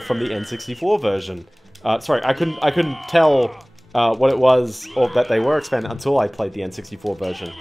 from the N64 version. Uh, sorry, I couldn't I couldn't tell uh, what it was, or that they were expanded until I played the N64 version.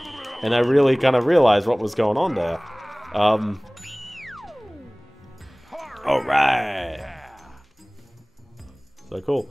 And I really kind of realized what was going on there. Um, Alright! So cool.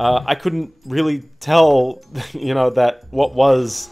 Uh, I couldn't really tell, you know, that what was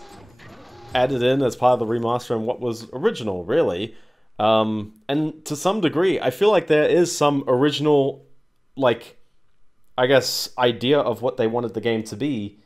added in as part of the remaster and what was original, really. Um, and to some degree, I feel like there is some original, like, I guess, idea of what they wanted the game to be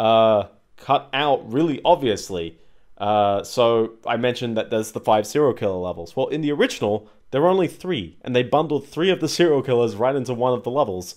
uh, cut out really obviously. Uh, so I mentioned that there's the five serial killer levels. Well, in the original, there were only three, and they bundled three of the serial killers right into one of the levels.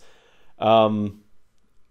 Um,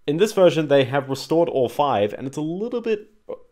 in this version, they have restored all five, and it's a little bit,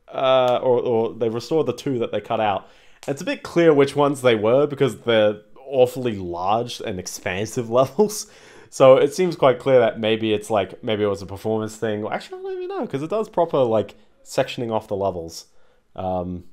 uh, or, or they restored the two that they cut out. And it's a bit clear which ones they were because they're awfully large and expansive levels. So it seems quite clear that maybe it's like maybe it was a performance thing. Actually, I don't even know because it does proper like sectioning off the levels um,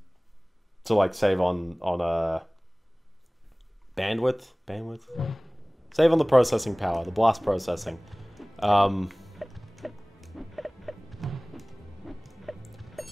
to like save on on a uh, bandwidth, bandwidth, save on the processing power, the blast processing. Um,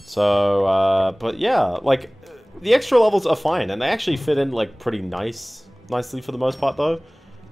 So, uh, but yeah, like, the extra levels are fine, and they actually fit in, like, pretty nice, nicely for the most part, though.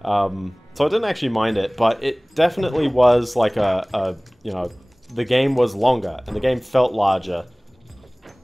Um, so I didn't actually mind it, but it definitely was like a, a, you know, the game was longer and the game felt larger.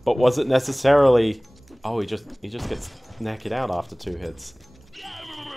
But was it necessarily... Oh, he just he just gets knackered out after two hits.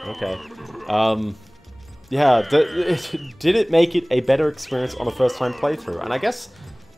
Okay. Um, yeah, did it make it a better experience on a first-time playthrough? And I guess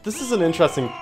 this is an interesting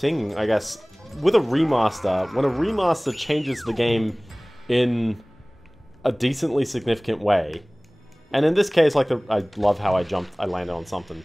thing, I guess. With a remaster, when a remaster changes the game in a decently significant way, and in this case, like, the, I love how I jumped, I landed on something.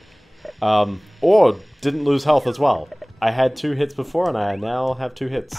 Um, or didn't lose health as well. I had two hits before, and I now have two hits.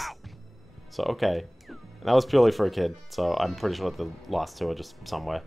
So, okay. And that was purely for a kid, so I'm pretty sure the last two are just somewhere.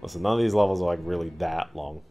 Listen, none of these levels are, like, really that long.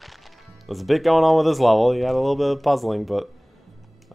There's a bit going on with this level. You had a little bit of puzzling, but...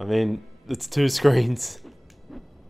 I mean, it's two screens.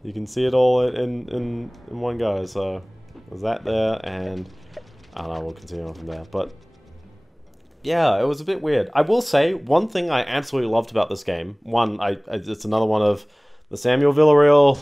You can see it all in, in, in one go, so... There's that there, and... I don't know, we'll continue on from there. But yeah, it was a bit weird. I will say, one thing I absolutely loved about this game, one, I, it's another one of the Samuel Villarreal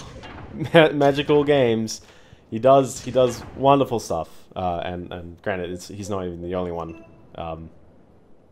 magical games. He does he does wonderful stuff, uh, and and granted, he's not even the only one um,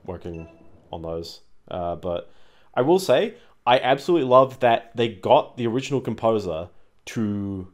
working on those. Uh, but I will say, I absolutely love that they got the original composer to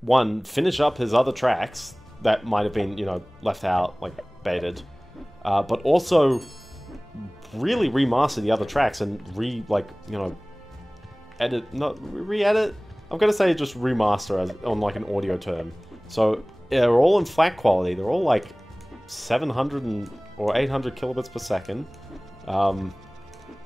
one finish up his other tracks that might have been you know left out, like baited, uh, but also really remaster the other tracks and re like you know edit not re-edit? I'm gonna say just remaster as, on like an audio term. So they're all in FLAC quality. They're all like 700 and, or 800 kilobits per second. Um,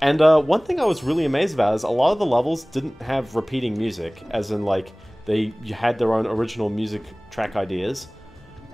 and uh, one thing i was really amazed about is a lot of the levels didn't have repeating music as in like they had their own original music track ideas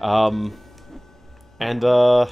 um, and uh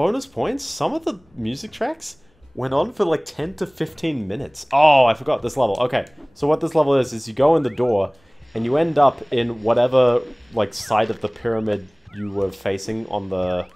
bonus points, some of the music tracks went on for like 10 to 15 minutes. Oh, I forgot this level. Okay, so what this level is, is you go in the door and you end up in whatever like side of the pyramid you were facing on the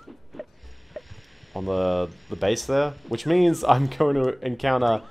on the the base there, which means I'm going to encounter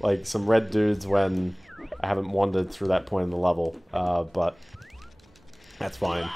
like some red dudes when I haven't wandered through that point in the level, uh, but that's fine.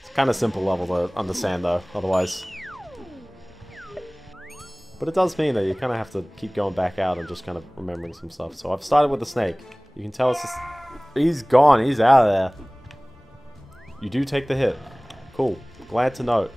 It's kind of simple level to understand though, otherwise. But it does mean that you kind of have to keep going back out and just kind of remembering some stuff. So I've started with the snake. You can tell it's just... He's gone. He's out of there. You do take the hit. Cool. Glad to note.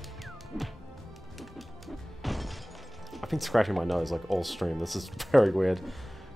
Been scratching my nose like all stream. This is very weird.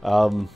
Um,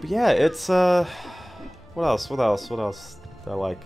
but yeah, it's... Uh, what else? What else? What else? I like.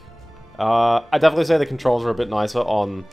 Uh, I definitely say the controls are a bit nicer on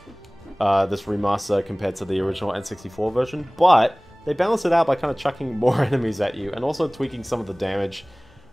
uh, this remaster compared to the original N64 version, but they balance it out by kind of chucking more enemies at you and also tweaking some of the damage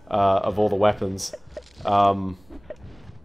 uh, of all the weapons. Um,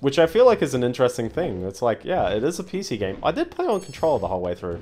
which I feel like is an interesting thing. It's like, yeah, it is a PC game. I did play on controller the whole way through.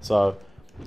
So,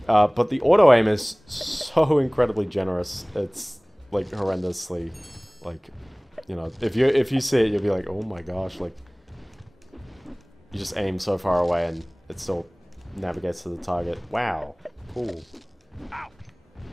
uh, but the auto aim is so incredibly generous. It's like horrendously like you know, if you if you see it, you'll be like, oh my gosh, like you just aim so far away and it still navigates to the target. Wow, cool. Ow,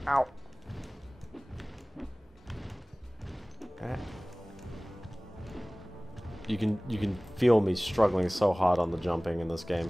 ow. Ah. You can you can feel me struggling so hard on the jumping in this game.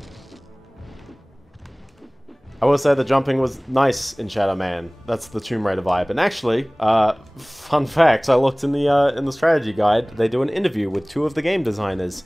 I will say the jumping was nice in Shadow Man. That's the Tomb Raider vibe. And actually, uh, fun fact, I looked in the uh, in the strategy guide. They do an interview with two of the game designers,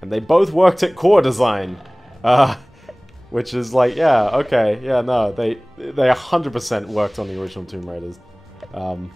and they both worked at Core Design, uh, which is like, yeah, okay, yeah, no, they they 100% worked on the original Tomb Raiders. Um,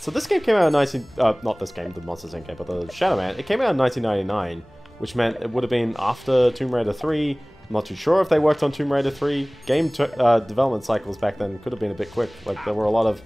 so this game came out in 19, uh, not this game, the Monsters Inc. game, but the Shadow Man. It came out in 1999, which meant it would have been after Tomb Raider 3 I'm not too sure if they worked on Tomb Raider 3. Game uh, development cycles back then could have been a bit quick. Like, there were a lot of...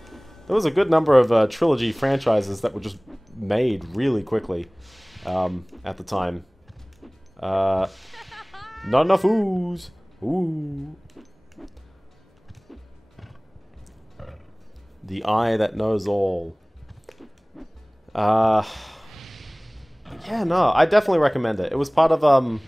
There was a good number of uh, trilogy franchises that were just made really quickly um, at the time. Uh, not enough ooze. Ooh. The eye that knows all. Uh, yeah, no, I definitely recommend it. It was part of um,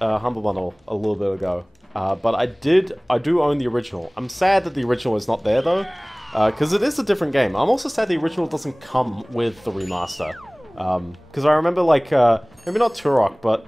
uh, Humble Bundle a little bit ago. Uh, but I did, I do own the original. I'm sad that the original is not there though, Because it is a different game. I'm also sad the original doesn't come with the remaster. Because I remember, like, uh, maybe not Turok, but,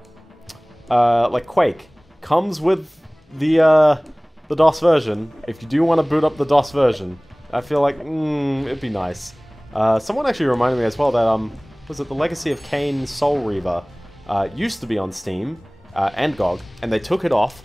uh, like, Quake comes with the, uh, the DOS version. If you do want to boot up the DOS version, I feel like, mm, it'd be nice. Uh, someone actually reminded me as well that, um, was it the Legacy of Kain Soul Reaver uh, used to be on Steam uh, and GOG, and they took it off,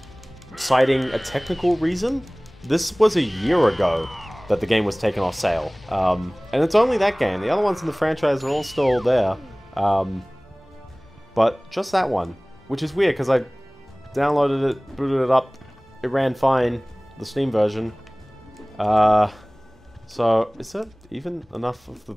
citing a technical reason. This was a year ago that the game was taken off sale. Um, and it's only that game. The other ones in the franchise are all still there. Um, but just that one, which is weird because I downloaded it, booted it up, it ran fine, the Steam version. Uh, so is that even enough of the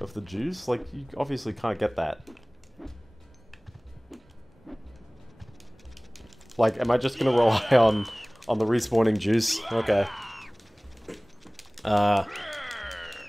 of the juice? Like you obviously can't get that. Like, am I just gonna rely on on the respawning juice? Okay. Uh,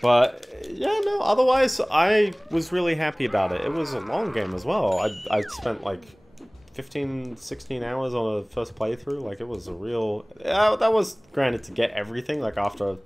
but yeah, no. Otherwise, I was really happy about it. It was a long game as well. I I spent like 15, 16 hours on a first playthrough. Like it was a real. Uh, that was granted to get everything. Like after,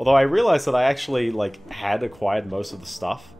although I realized that I actually like had acquired most of the stuff.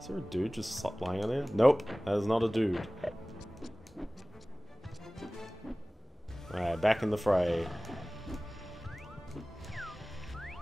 Is there a dude just lying on there? Nope, that is not a dude. Alright, back in the fray.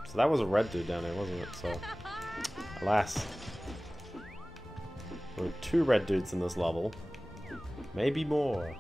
So that was a red dude down there, wasn't it? So, alas. There were two red dudes in this level. Maybe more.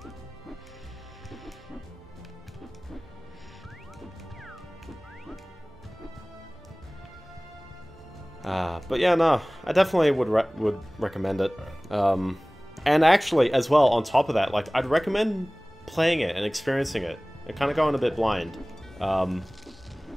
Uh, but yeah, no, I definitely would re would recommend it. Um, and actually, as well, on top of that, like, I'd recommend playing it and experiencing it and kind of going a bit blind. Um,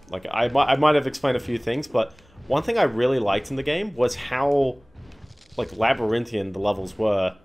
like, I, I might have explained a few things, but one thing I really liked in the game was how, like, labyrinthian the levels were.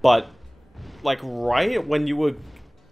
But, like, right when you were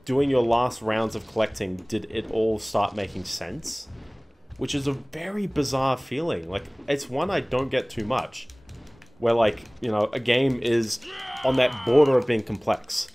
doing your last rounds of collecting, did it all start making sense? Which is a very bizarre feeling. Like, it's one I don't get too much. Where, like, you know, a game is on that border of being complex.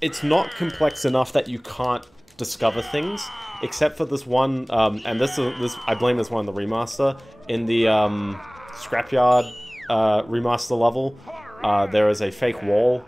It's not complex enough that you can't discover things, except for this one, um, and this is this I blame this one in the remaster. In the um, scrapyard uh, remaster level, uh, there is a fake wall.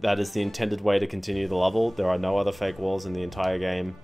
That is the intended way to continue the level. There are no other fake walls in the entire game.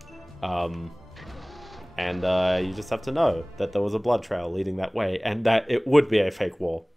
Um, and uh, you just have to know that there was a blood trail leading that way, and that it would be a fake wall.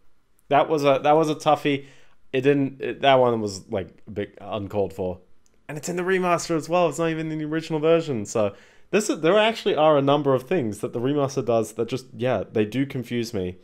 That was a that was a toughie. It didn't. It, that one was like a bit uncalled for, and it's in the remaster as well. It's not even in the original version. So this is, there actually are a number of things that the remaster does that just yeah they do confuse me.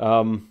Um,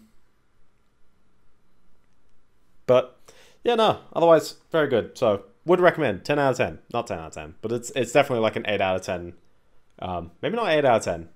but yeah, no. Otherwise, very good. So would recommend. Ten out of ten. Not ten out of ten, but it's it's definitely like an eight out of ten. Um, maybe not eight out of ten.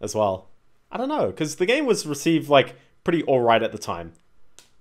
As well. I don't know because the game was received like pretty alright at the time.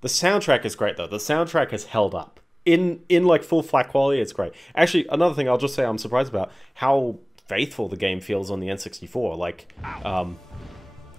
The soundtrack is great though. The soundtrack has held up in in like full FLAC quality. It's great. Actually, another thing I'll just say I'm surprised about how faithful the game feels on the N64. Like, um,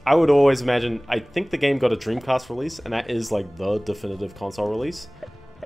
I would always imagine. I think the game got a Dreamcast release, and that is like the definitive console release.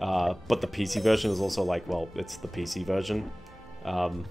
Uh, but the PC version is also like, well, it's the PC version. Um,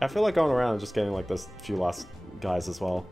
I feel like going around and just getting like this few last guys as well.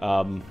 Um,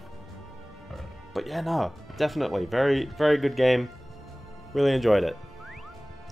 but yeah, no, definitely. Very, very good game. Really enjoyed it.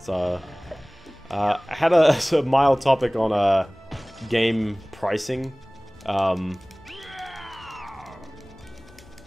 So, uh, I had a, a mild topic on uh, game pricing. Um,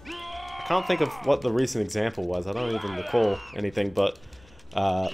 I can't think of what the recent example was. I don't even recall anything, but uh,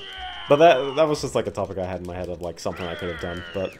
but that that was just like a topic I had in my head of like something I could have done. But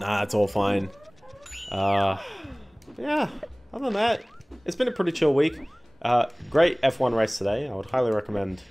nah, it's all fine. Uh, yeah. Other than that, it's been a pretty chill week. Uh, great F1 race today. I would highly recommend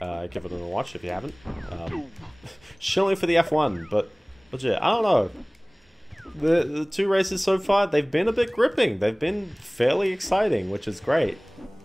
uh, give it a watch if you haven't. Um, chilling for the F1, but legit, I don't know. The, the two races so far, they've been a bit gripping. They've been fairly exciting, which is great.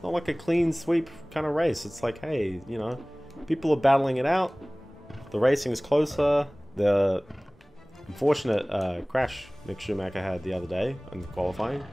Not like a clean sweep kind of race. It's like, hey, you know, people are battling it out. The racing is closer. The unfortunate uh, crash Mick Schumacher had the other day in qualifying.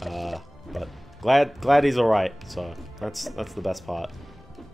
Uh, but glad glad he's all right. So that's that's the best part.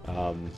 Um,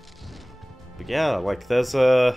but yeah, like there's a.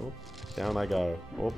Oh, down I go. Oh,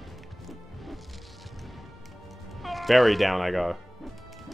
Very down I go.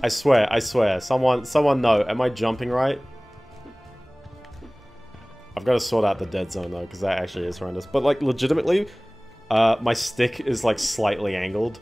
I swear, I swear. Someone, someone know. Am I jumping right? I've got to sort out the dead zone though, because that actually is horrendous. But like, legitimately, uh, my stick is like slightly angled.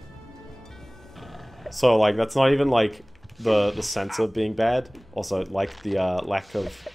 So like, that's not even like the the sensor being bad. Also, like the uh, lack of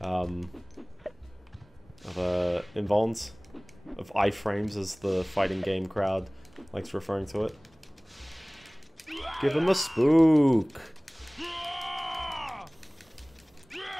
um, of uh, invulns of iframes as the fighting game crowd likes referring to it. Give him a spook.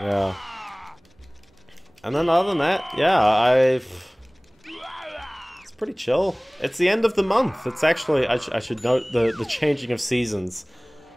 Yeah. And then other than that, yeah, I've... Pretty chill. It's the end of the month. It's actually, I, sh I should note the, the changing of seasons.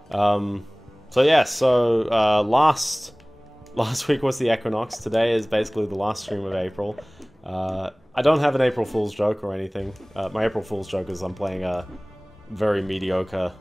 Um, so yeah, so uh, last last week was the equinox. Today is basically the last stream of April. Uh, I don't have an April Fool's joke or anything. Uh, my April Fool's joke is I'm playing a very mediocre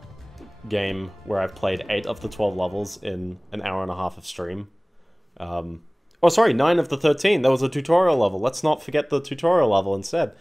game where I've played 8 of the 12 levels in an hour and a half of stream. Um, oh, sorry, 9 of the 13. That was a tutorial level. Let's not forget the tutorial level instead.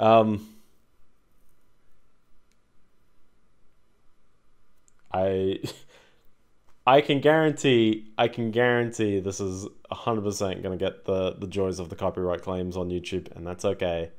Um, I... I can guarantee, I can guarantee this is 100% going to get the, the joys of the copyright claims on YouTube, and that's okay.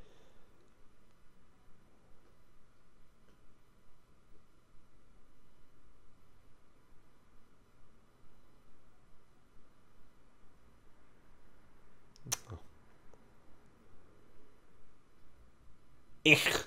Ich.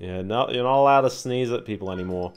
Yeah, no, you're not allowed to sneeze at people anymore.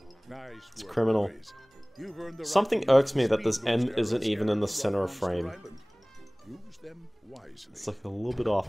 It's criminal. boys. You've earned the right Something irks me that this M isn't even in the center of frame. It's like a little bit off.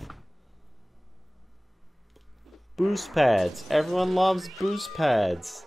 Boost pads. Everyone loves boost pads.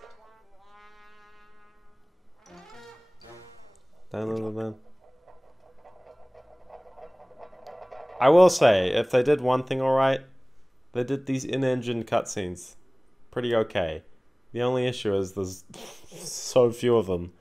Dun, dun, dun, dun. I will say, if they did one thing alright, they did these in-engine cutscenes. Pretty okay. The only issue is there's so few of them.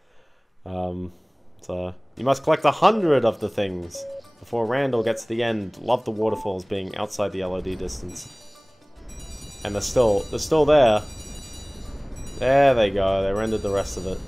Um, so, you must collect a hundred of the things before Randall gets to the end. Love the waterfalls being outside the LOD distance. And they're still, they're still there. There they go, they rendered the rest of it.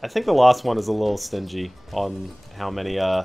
I think the last one is a little stingy on how many uh,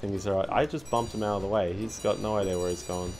things there are. I just bumped him out of the way. He's got no idea where he's going.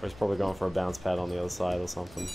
Or he's probably going for a bounce pad on the other side or something.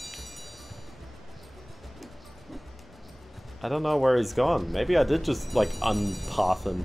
I don't know where he's gone. Maybe I did just, like, unpath him.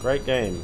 Great game.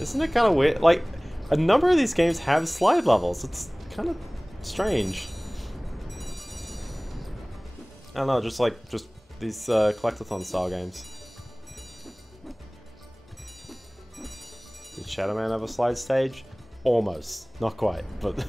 Isn't it kind of weird? Like, a number of these games have slide levels. It's kind of strange. I don't know, just like, just these uh, collectathon style games. Did Shadow Man have a slide stage? Almost. Not quite, but...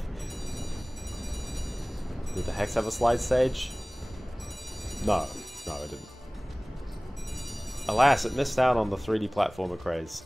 Did the Hex have a slide stage? No. No, it didn't. Alas, it missed out on the 3D platformer craze.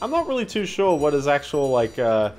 I'm not really too sure what his actual, like, uh,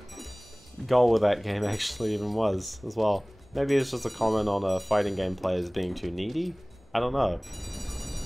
goal with that game actually even was, as well. Maybe it's just a comment on a fighting game players being too needy? I don't know.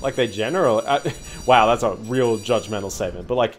Like, they generally... Uh, wow, that's a real judgmental statement, but, like,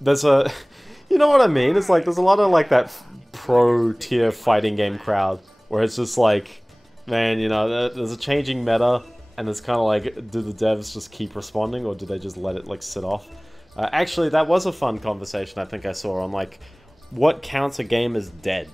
there's a... You know what I mean? It's like, there's a lot of, like, that pro-tier fighting game crowd, where it's just like, man, you know, there's a changing meta, and it's kind of like, do the devs just keep responding, or do they just let it, like, sit off? Uh, actually, that was a fun conversation I think I saw on, like, what counts a game as dead?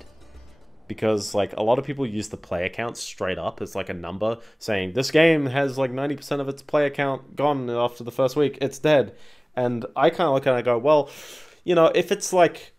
Because, like, a lot of people use the player count straight up as, like, a number, saying, this game has, like, 90% of its player count gone after the first week, it's dead. And I kind of look at it and go, well, you know, if it's, like,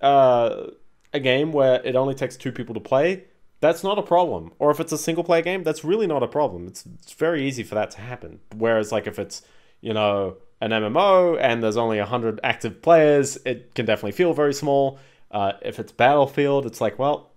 uh, a game where it only takes two people to play, that's not a problem. Or if it's a single player game, that's really not a problem. It's, it's very easy for that to happen. Whereas, like, if it's, you know, an MMO and there's only 100 active players, it can definitely feel very small. Uh, if it's Battlefield, it's like, well,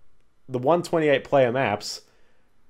the 128 player maps,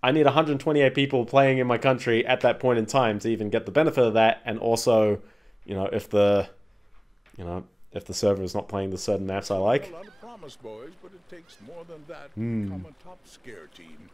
I need 128 people playing in my country at that point in time to even get the benefit of that. And also, you know, if the, you know, if the server is not playing the certain maps I like, A lot of promise, boys, but it takes more than that to hmm. become a top scare team.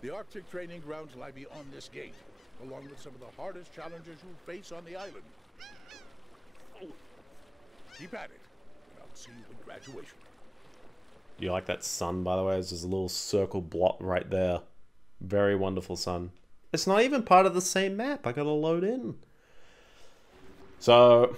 The Arctic training grounds lie beyond this gate, along with some of the hardest challenges you'll face on the island. Keep at it. and I'll see you at graduation. You like that sun, by the way? It's just a little circle blot right there. Very wonderful sun. It's not even part of the same map. I gotta load in. So,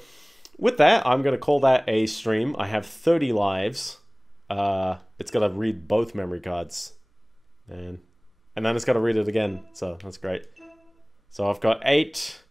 with that, I'm gonna call that a stream. I have 30 lives. Uh, it's gotta read both memory cards. And, and then it's gotta read it again. So, that's great. So I've got 8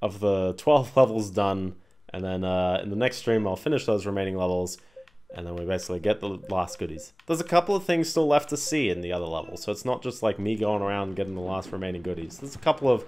of the 12 levels done. And then uh, in the next stream, I'll finish those remaining levels and then we basically get the last goodies. There's a couple of things still left to see in the other levels, so it's not just like me going around and getting the last remaining goodies. There's a couple of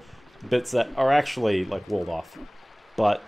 bits that are actually like walled off. But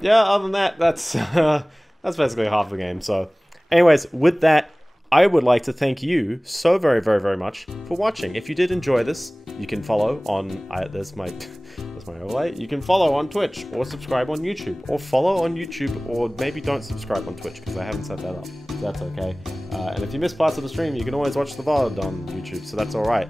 yeah, other than that, that's uh, that's basically half the game. So anyways, with that, I would like to thank you so very, very, very much for watching. If you did enjoy this, you can follow on, I, there's my, there's my overlay. You can follow on Twitch or subscribe on YouTube or follow on YouTube or maybe don't subscribe on Twitch because I haven't set that up. So that's okay. Uh, and if you miss parts of the stream, you can always watch the VOD on YouTube, so that's all right.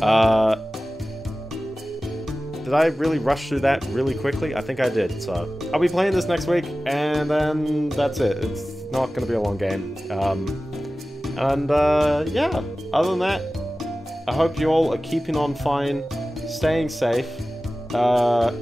Uh, did I really rush through that really quickly? I think I did. So I'll be playing this next week, and then that's it. It's not going to be a long game. Um, and uh, yeah, other than that, I hope you all are keeping on fine, staying safe, uh,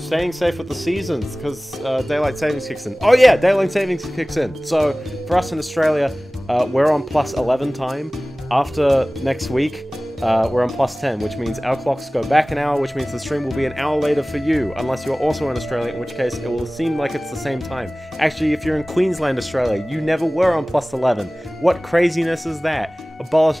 staying safe with the seasons because uh, daylight savings kicks in. Oh yeah, daylight savings kicks in. So for us in Australia, uh, we're on plus 11 time. After next week, uh, we're on plus 10, which means our clocks go back an hour, which means the stream will be an hour later for you, unless you're also in Australia, in which case it will seem like it's the same time. Actually, if you're in Queensland, Australia, you never were on plus 11. What craziness is that? Abolish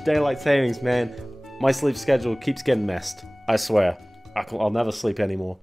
daylight savings, man. My sleep schedule keeps getting messed. I swear. I'll never sleep anymore.